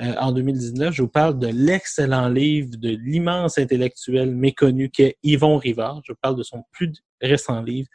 Euh, en 2019, je vous parle de l'excellent livre de l'immense intellectuel méconnu qu'est Yvon Rivard. Je vous parle de son plus récent livre,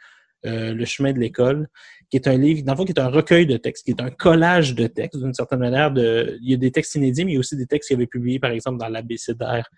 euh, Le chemin de l'école, qui est un livre, dans le fond, qui est un recueil de textes, qui est un collage de textes, d'une certaine manière. De, il y a des textes inédits, mais il y a aussi des textes qu'il avait publiés, par exemple, dans l'abécédaire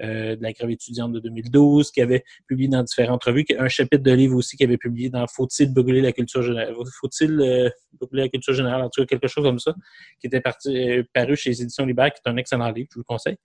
de la grève étudiante de 2012, qui avait publié dans différentes revues, un chapitre de livre aussi qui avait publié dans Faut-il brûler la culture générale, faut-il euh, brûler la culture générale, en tout cas quelque chose comme ça, qui était parti, euh, paru chez les Éditions Libères, qui est un excellent livre, je vous le conseille.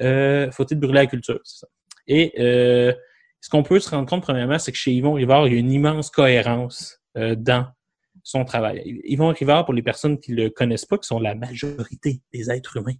Euh, faut-il brûler la culture, ça. Et euh, ce qu'on peut se rendre compte, premièrement, c'est que chez Yvon Rivard, il y a une immense cohérence euh, dans son travail. Yvon Rivard, pour les personnes qui le connaissent pas, qui sont la majorité des êtres humains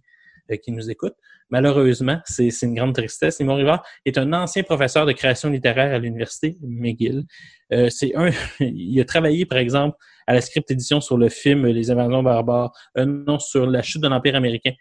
euh, qui nous écoutent, malheureusement, c'est une grande tristesse. Yvon Rivard est un ancien professeur de création littéraire à l'université McGill. Euh, c'est un, il a travaillé, par exemple, à la script édition sur le film Les Invasions barbares, euh, non, sur la chute de l'Empire américain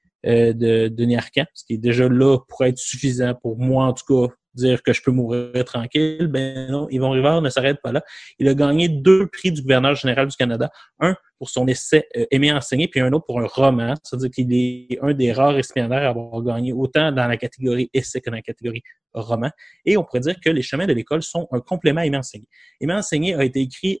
euh, de Arcand, ce qui est déjà là pour être suffisant pour moi, en tout cas, dire que je peux mourir tranquille. Ben non, Yvon Rivard ne s'arrête pas là. Il a gagné deux prix du gouverneur général du Canada. Un pour son essai euh, Aimer enseigner, puis un autre pour un roman. C'est-à-dire qu'il est un des rares récipiendaires à avoir gagné autant dans la catégorie essai que dans la catégorie roman. Et on pourrait dire que Les chemins de l'école sont un complément à Aimer enseigner. Aimer enseigner a été écrit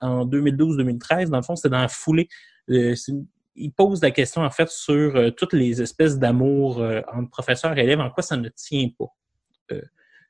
en 2012-2013. Dans le fond, c'était dans la foulée. euh, c'est il pose la question, en fait, sur euh, toutes les espèces d'amour euh, entre professeurs et élèves, en quoi ça ne tient pas?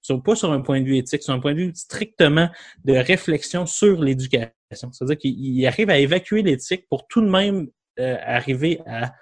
Sur, pas sur un point de vue éthique, sur un point de vue strictement de réflexion sur l'éducation. C'est-à-dire qu'il il arrive à évacuer l'éthique pour tout de même euh, arriver à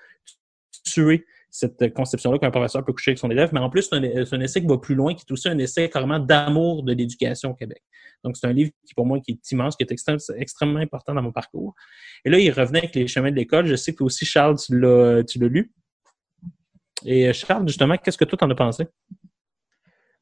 tuer cette conception-là qu'un professeur peut coucher avec son élève, mais en plus, c'est un, essai qui va plus loin, qui est aussi un essai carrément d'amour de l'éducation au Québec. Donc, c'est un livre qui, pour moi, qui est immense, qui est extrême- extrêmement important dans mon parcours. Et là, il revenait avec les chemins de l'école. Je sais que aussi, Charles, tu l'as tu l'as lu. Et euh, Charles, justement, qu'est-ce que toi t'en as pensé?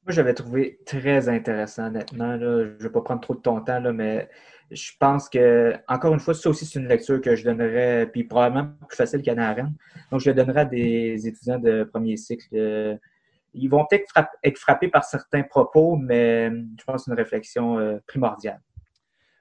Moi, j'avais trouvé très intéressant, honnêtement. Je ne vais pas prendre trop de ton temps, mais je pense que, encore une fois, ça aussi, c'est une lecture que je donnerais, puis probablement plus facile qu'à Arène. Donc, je le donnerais à des étudiants de premier cycle. Euh, Ils vont peut-être être frappés par certains propos, mais je pense que c'est une réflexion euh, primordiale.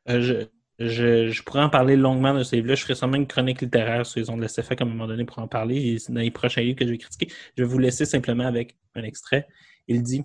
Euh, je, je, je pourrais en parler longuement de ce livre-là. Je ferai sûrement une chronique littéraire sur les ondes de la CFA à un moment donné pour en parler. Dans les prochains livres que je vais critiquer, je vais vous laisser simplement avec un extrait. Il dit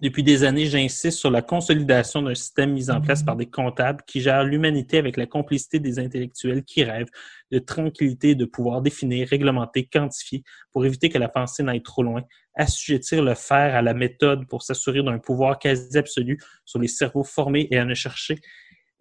Depuis des années, j'insiste sur la consolidation d'un système mis en place par des comptables qui gèrent l'humanité avec la complicité des intellectuels qui rêvent de tranquillité de pouvoir définir, réglementer, quantifier pour éviter que la pensée n'aille trop loin, assujettir le faire à la méthode pour s'assurer d'un pouvoir quasi absolu sur les cerveaux formés et à ne chercher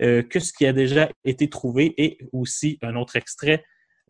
euh, que ce qui a déjà été trouvé et aussi un autre extrait.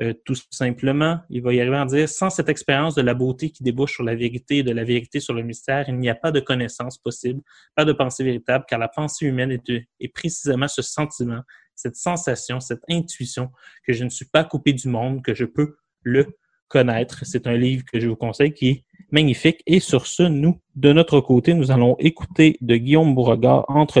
Euh, tout simplement, il va y arriver à dire, sans cette expérience de la beauté qui débouche sur la vérité et de la vérité sur le mystère, il n'y a pas de connaissance possible, pas de pensée véritable, car la pensée humaine est, est précisément ce sentiment, cette sensation, cette intuition que je ne suis pas coupé du monde, que je peux le connaître. C'est un livre que je vous conseille qui est magnifique. Et sur ce, nous, de notre côté, nous allons écouter de Guillaume Beauregard Entre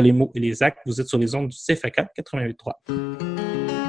les mots et les actes. Vous êtes sur les ondes du CFAK 88.3.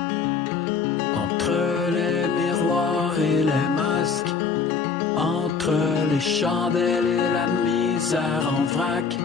chandelles et la misère en vrac,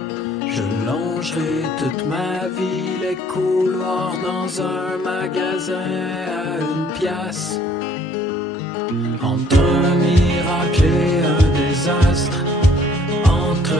je longerai toute ma vie les couloirs dans un magasin à une pièce. Entre un miracle et un désastre, entre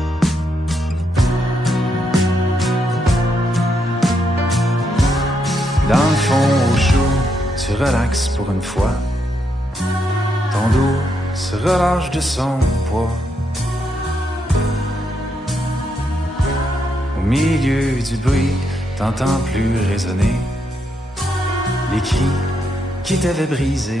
brisé.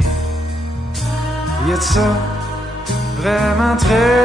Y a de ça vraiment très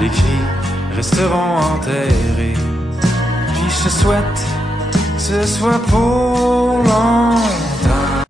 Les cris resteront.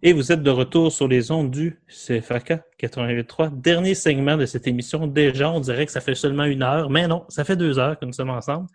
Et vous êtes de retour sur les ondes du CFAK 88.3. Dernier segment de cette émission. Déjà, on dirait que ça fait seulement une heure, mais non, ça fait deux heures que nous sommes ensemble.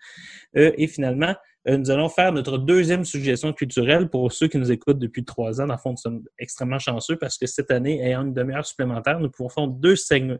Euh, et finalement, euh, nous allons faire notre deuxième suggestion culturelle pour ceux qui nous écoutent depuis trois ans. Dans fond, nous sommes extrêmement chanceux parce que cette année, ayant une demi-heure supplémentaire, nous pouvons faire deux, segments,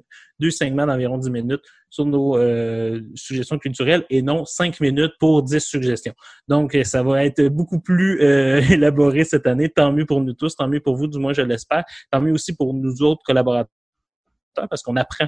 d'environ 10 minutes sur nos euh, suggestions culturelles et non cinq minutes pour 10 suggestions. Donc, euh, ça va être beaucoup plus élaboré cette année. Tant mieux pour nous tous, tant mieux pour vous, du moins je l'espère. Tant mieux aussi pour nous autres collaborateurs parce qu'on apprend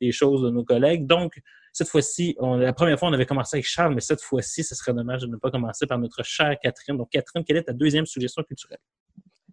des choses de nos collègues. Donc, cette fois-ci, la première fois, on avait commencé avec Charles, mais cette fois-ci, ce serait dommage de ne pas commencer par notre chère Catherine. Donc, Catherine, quelle est ta deuxième suggestion culturelle?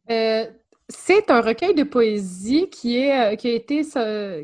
Euh, c'est un recueil de poésie qui est euh, qui a été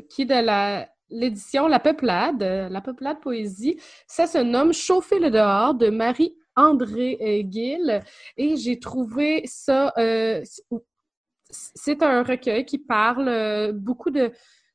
qui de la l'édition La Peuplade, euh, La Peuplade Poésie. Ça se nomme Chauffer le dehors de Marie-André euh, Gill et j'ai trouvé ça c'est un recueil qui parle beaucoup de,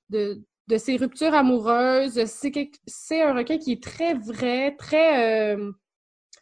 de, de ses ruptures amoureuses. C'est un recueil qui est très vrai, très, euh,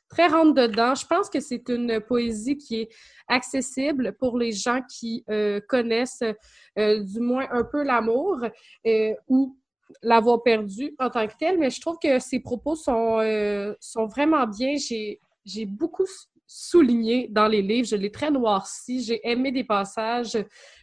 très rentre-dedans. Je pense que c'est une poésie qui est accessible pour les gens qui euh, connaissent euh, du moins un peu l'amour ou l'avoir perdu en tant que tel, mais je trouve que ses propos sont, sont vraiment bien. J'ai beaucoup souligné dans les livres, je l'ai très noirci, j'ai aimé des passages,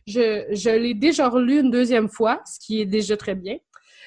je, je l'ai déjà relu une deuxième fois, ce qui est déjà très bien.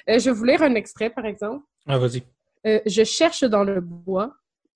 Euh, je vais vous lire un extrait, par exemple. Ah, vas-y. Euh, je cherche dans le bois,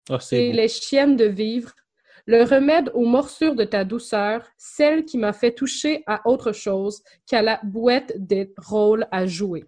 Ah, et beau. les chiennes de vivre, le remède aux morsures de ta douceur, celle qui m'a fait toucher à autre chose qu'à la bouette des rôles à jouer.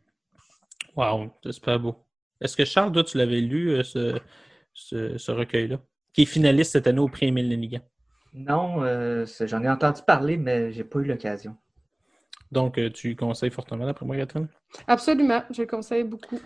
Wow, c'est super beau. Est-ce que Charles, toi, tu l'avais lu, euh, ce, ce, ce recueil-là, qui est finaliste cette année au prix Émile Lénigan? Non, euh, j'en ai entendu parler, mais j'ai pas eu l'occasion. Donc, euh, tu conseilles fortement, d'après moi, Catherine? Absolument, je le conseille beaucoup.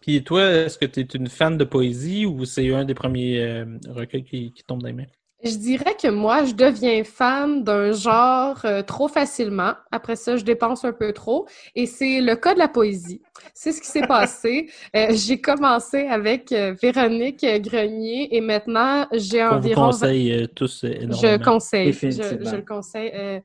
Puis toi, est-ce que tu es une fan de poésie ou c'est un des premiers euh, recueils qui, qui tombe dans les mains? Je dirais que moi, je deviens fan d'un genre euh, trop facilement. Après ça, je dépense un peu trop. Et c'est le cas de la poésie. C'est ce qui s'est passé. Euh, j'ai commencé avec euh, Véronique Grenier et maintenant, j'ai On vous environ... conseille euh, tous euh, énormément. Je conseille. Je, le conseille. Euh,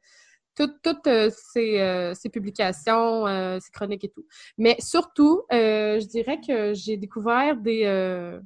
toutes toutes, euh, ces, euh, ces publications, euh, ces chroniques et tout. Mais surtout, euh, je dirais que j'ai découvert des euh,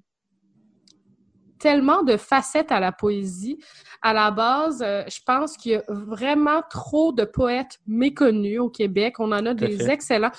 tellement de facettes à la poésie. À la base, euh, je pense qu'il y a vraiment trop de poètes méconnus au Québec. On en a Tout des fait. excellents.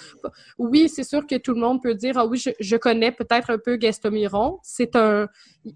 Oui, c'est sûr que tout le monde peut dire, ah oui, je, je connais peut-être un peu Gaston Miron. C'est un,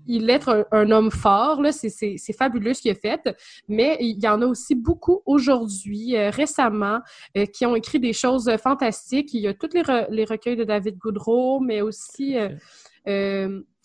il est un, un homme fort, là. C'est, c'est, c'est fabuleux ce qu'il a fait. Mais il y en a aussi beaucoup aujourd'hui, euh, récemment, euh, qui ont écrit des choses fantastiques. Il y a tous les, re- les recueils de David Goudreau, mais aussi,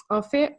en fait,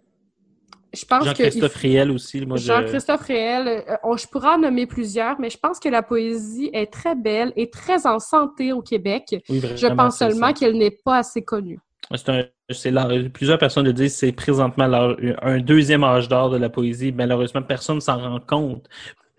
je pense que... Jean-Christophe Riel aussi. Moi, je- Jean-Christophe euh, on- je pourrais en nommer plusieurs, mais je pense que la poésie est très belle et très en santé au Québec. Oui, Je pense seulement qu'elle n'est pas assez connue. C'est un- plusieurs personnes le disent, c'est présentement un deuxième âge d'or de la poésie. Malheureusement, personne ne s'en rend compte.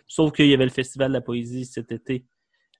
Sauf qu'il y avait le Festival de la poésie cet été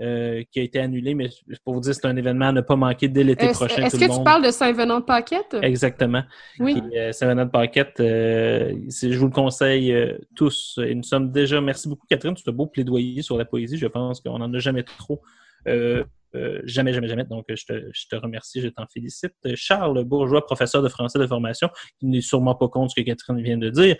euh, qui a été annulé, mais pour vous dire, c'est un événement à ne pas manquer dès l'été prochain. est-ce que le tu parles de Saint-Venant de Paquette? Exactement. Oui. Euh, Saint-Venant de Paquette, euh, je vous le conseille euh, tous. Et nous sommes déjà. Merci beaucoup, Catherine, tu as beau plaidoyer sur la poésie. Je pense qu'on n'en a jamais trop. euh, euh, jamais, jamais, jamais. Donc, je te, je te remercie, je t'en félicite. Charles Bourgeois, professeur de français de formation, qui n'est sûrement pas contre ce que Catherine vient de dire.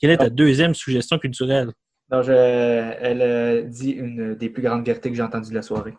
Quelle est ta deuxième suggestion culturelle? Non, je- elle euh, dit une des plus grandes vérités que j'ai entendues de la soirée.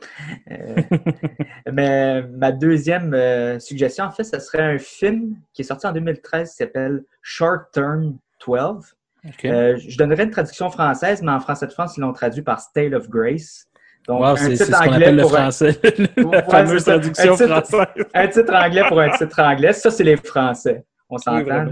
Euh, mais ma deuxième euh, suggestion, en fait, ce serait un film qui est sorti en 2013 qui s'appelle Short Term 12. OK. Euh, je donnerais une traduction française, mais en français de France, ils l'ont traduit par State of Grace. Donc, Wow, c'est ce qu'on anglais appelle le pour un- français, la fameuse traduction Un titre- française. un titre anglais pour un titre anglais. Ça, c'est les Français. On s'entend.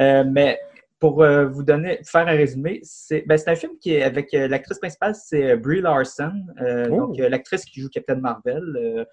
Euh, mais pour euh, vous donner, faire un résumé, c'est ben, un film qui est avec euh, l'actrice principale, c'est euh, Brie Larson, euh, Oh. donc euh, l'actrice qui joue Captain Marvel.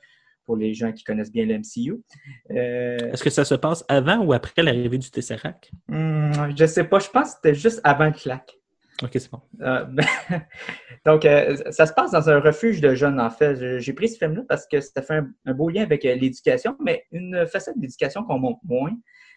pour les gens qui connaissent bien l'MCU. Est-ce que ça se passe avant ou après l'arrivée du Tesseract? hmm, je sais pas, je pense que c'était juste avant le claque. OK, c'est bon. Donc, ça se passe dans un refuge de jeunes, en fait. J'ai pris ce film-là parce que ça fait un, un beau lien avec l'éducation, mais une facette de l'éducation qu'on montre moins,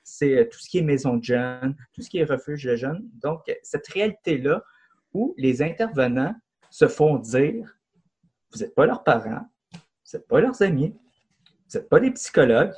c'est euh, tout ce qui est maison de jeunes, tout ce qui est refuge de jeunes. Donc, cette réalité-là où les intervenants se font dire vous n'êtes pas leurs parents, vous n'êtes pas leurs amis, vous n'êtes pas des psychologues,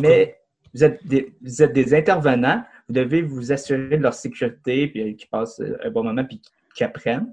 mais vous êtes, des, vous êtes des intervenants, vous devez vous assurer de leur sécurité, puis euh, qu'ils passent euh, un bon moment, puis qu'ils apprennent.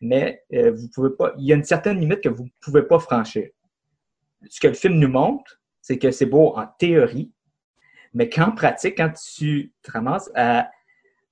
Mais euh, vous pouvez pas. Il y a une certaine limite que vous ne pouvez pas franchir. Ce que le film nous montre, c'est que c'est beau en théorie, mais qu'en pratique, quand tu te ramasses à,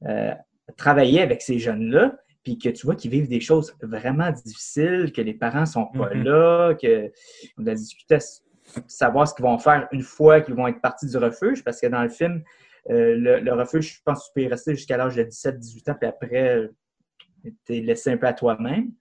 euh, travailler avec ces jeunes-là, puis que tu vois qu'ils vivent des choses vraiment difficiles, que les parents sont pas Mhm. là, qu'ils ont de la difficulté à savoir ce qu'ils vont faire une fois qu'ils vont être partis du refuge, parce que dans le film, euh, le, le refuge, je pense que tu peux y rester jusqu'à l'âge de 17-18 ans, puis après, tu es laissé un peu à toi-même.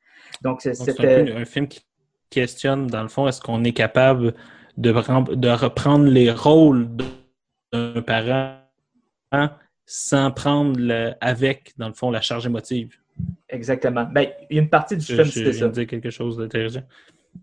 Donc, un, c'était... un film qui questionne, dans le fond, est-ce qu'on est capable de, de reprendre les rôles d'un parent sans prendre le- avec, dans le fond, la charge émotive. Exactement. Ben, il y a une partie du Je, film, viens ça. dire quelque chose d'intéressant.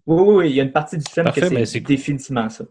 Oui, oui, oui, il y a une partie du film Parfait, que c'est ben, c'est cool. définitivement ça.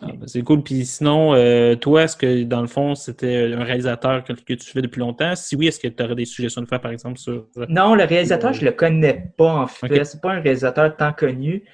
Ah, ben, c'est cool. Puis sinon, euh, toi, est-ce que dans le fond, c'était un réalisateur que, que tu fais depuis longtemps? Si oui, est-ce que tu aurais des suggestions de faire, par exemple, sur. Non, le réalisateur, je le connais pas, en fait. C'est pas un réalisateur tant connu.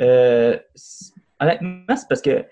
Euh, c'est- honnêtement, c'est parce que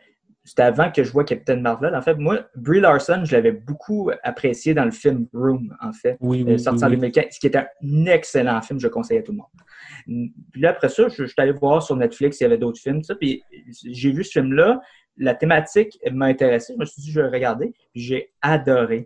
c'était avant que je vois Captain Marvel. En fait, moi, Brie Larson, je l'avais beaucoup apprécié dans le film Room, en fait. Oui, euh, oui, sorti oui, en oui. 2015, ce qui est un excellent film, je conseille à tout le monde. Puis là, après ça, je, je suis allé voir sur Netflix, il y avait d'autres films, ça, puis j'ai vu ce film-là, la thématique m'a intéressé, je me suis dit, je vais regarder, puis j'ai adoré.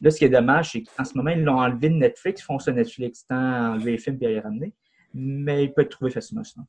Là, ce qui est dommage, c'est qu'en ce moment, ils l'ont enlevé de Netflix, ils font ça Netflix, tant enlever les films puis les ramener, mais il peut être trouvé facilement sinon.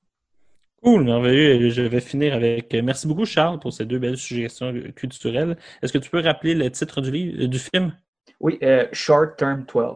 Cool, merveilleux. Je vais finir avec. Merci beaucoup, Charles, pour ces deux belles suggestions culturelles. Est-ce que tu peux rappeler le titre du, livre, du film? Oui, euh, Short Term 12.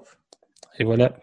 Et voilà.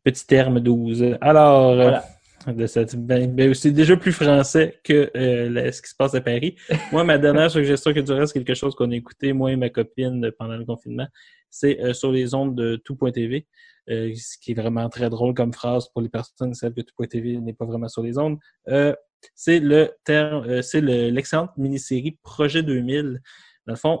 Petit terme 12. Alors, euh, Voilà. de cette- ben, ben, c'est déjà plus français que euh, ce qui se passe à Paris. Moi, ma dernière suggestion culturelle, c'est quelque chose qu'on a écouté, moi et ma copine, pendant le confinement. C'est euh, sur les ondes de tout.tv, euh, ce qui est vraiment très drôle comme phrase pour les personnes qui savent que tout.tv n'est pas vraiment sur les ondes. Euh, c'est le terme, euh, c'est le- l'excellente mini-série Projet 2000. Dans le fond,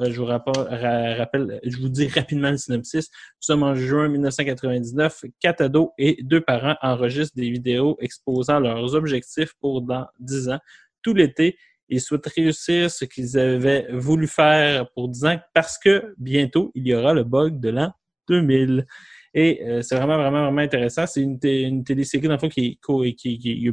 je vous rappelle, ra- rappelle, je vous dis rapidement le synopsis. Nous sommes en juin 1999. Quatre ados et deux parents enregistrent des vidéos exposant leurs objectifs pour dans 10 ans. Tout l'été, ils souhaitent réussir ce qu'ils avaient voulu faire pour 10 ans parce que bientôt, il y aura le bug de l'an 2000. Et euh, c'est vraiment, vraiment, vraiment intéressant. C'est une, une télésérie, dans le fond, qui, qui, qui- il y a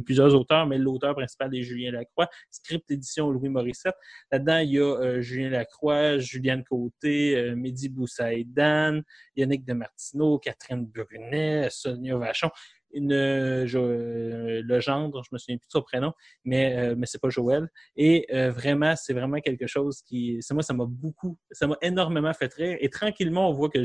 plusieurs auteurs, mais l'auteur principal est Julien Lacroix. Script édition Louis Morissette. Là-dedans, il y a euh, Julien Lacroix, Juliane Côté, euh, Mehdi Boussaïdan, Yannick Demartino, Catherine Brunet, Sonia Vachon. Une, euh, jo- euh, le gendre, je me souviens plus de son prénom, mais, euh, mais c'est pas Joël. Et euh, vraiment, c'est vraiment quelque chose qui, c'est moi, ça m'a beaucoup, ça m'a énormément fait rire. Et tranquillement, on voit que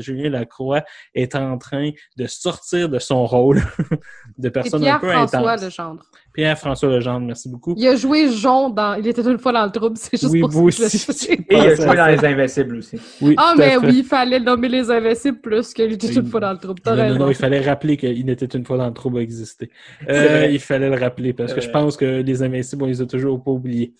Julien Lacroix est en train de sortir de son rôle de personne un peu intense. Legendre. Pierre-François Legendre, merci beaucoup. Il a joué Jon dans Il était une fois dans le trouble, c'est juste Oui, pour vous ça aussi. Et il a joué dans. Les Invincibles aussi. Oui, Ah, mais fait. oui, il fallait nommer les Invincibles plus qu'il était une fois dans le trouble. Non, non, il fallait rappeler qu'il n'était une fois dans le trouble à exister. C'est Euh, il fallait le rappeler parce que je vrai. pense que les Invincibles, on les a toujours pas oubliés.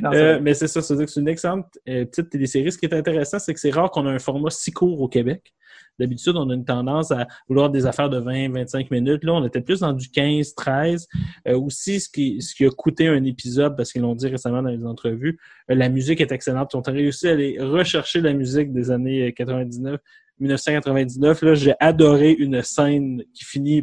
Non, Euh, mais c'est ça, c'est-à-dire que c'est une excellente euh, petite télésérie. Ce qui est intéressant, c'est que c'est rare qu'on ait un format si court au Québec. D'habitude, on a une tendance à vouloir des affaires de 20-25 minutes. Là, on était plus dans du 15-13. Euh, aussi, ce qui, ce qui a coûté un épisode, parce qu'ils l'ont dit récemment dans les entrevues, euh, la musique est excellente. Ils ont réussi à aller rechercher la musique des années euh, 99, 1999. Là, j'ai adoré une scène qui finit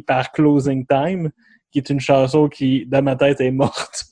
par Closing Time, qui est une chanson qui, dans ma tête, est morte.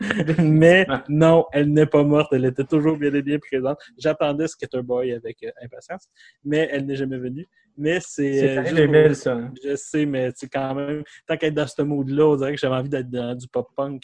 Mais non, elle n'est pas morte. Elle était toujours bien et bien présente. J'attendais Boy avec euh, impatience, mais elle n'est jamais venue. Mais c'est. C'est euh, l'année juste pour- 2000, ça. hein. je sais, mais tu sais, quand même, tant qu'être dans ce mood-là, on dirait que j'avais envie d'être dans du pop-punk.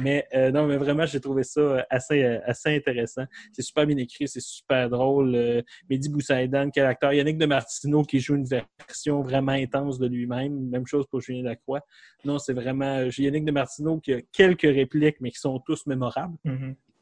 Mais euh, non, mais vraiment, j'ai trouvé ça euh, assez, euh, assez intéressant. C'est super bien écrit, c'est super drôle. Euh, Mehdi Boussaïdan, quel acteur. Yannick de Martino qui joue une version vraiment intense de lui-même. Même chose pour Julien Lacroix. Non, c'est vraiment Yannick de Martino qui a quelques répliques, mais qui sont tous mémorables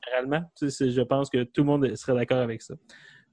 généralement. Tu sais, c'est- je pense que tout le monde serait d'accord avec ça.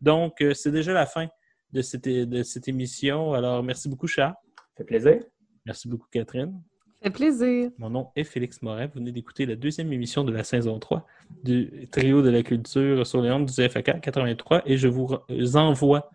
Donc, euh, c'est déjà la fin de cette, de cette émission. Alors, merci beaucoup, Charles. Ça fait plaisir. Merci beaucoup, Catherine. Fait plaisir. Mon nom est Félix Morin. Vous venez d'écouter la deuxième émission de la saison 3 du Trio de la culture sur les ondes du ZFK 83 et je vous envoie,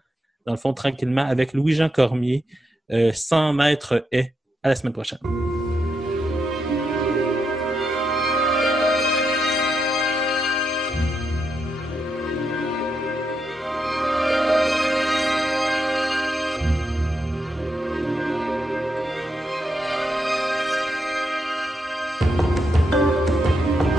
dans le fond, tranquillement avec Louis-Jean Cormier, euh, 100 mètres haies. À la semaine prochaine.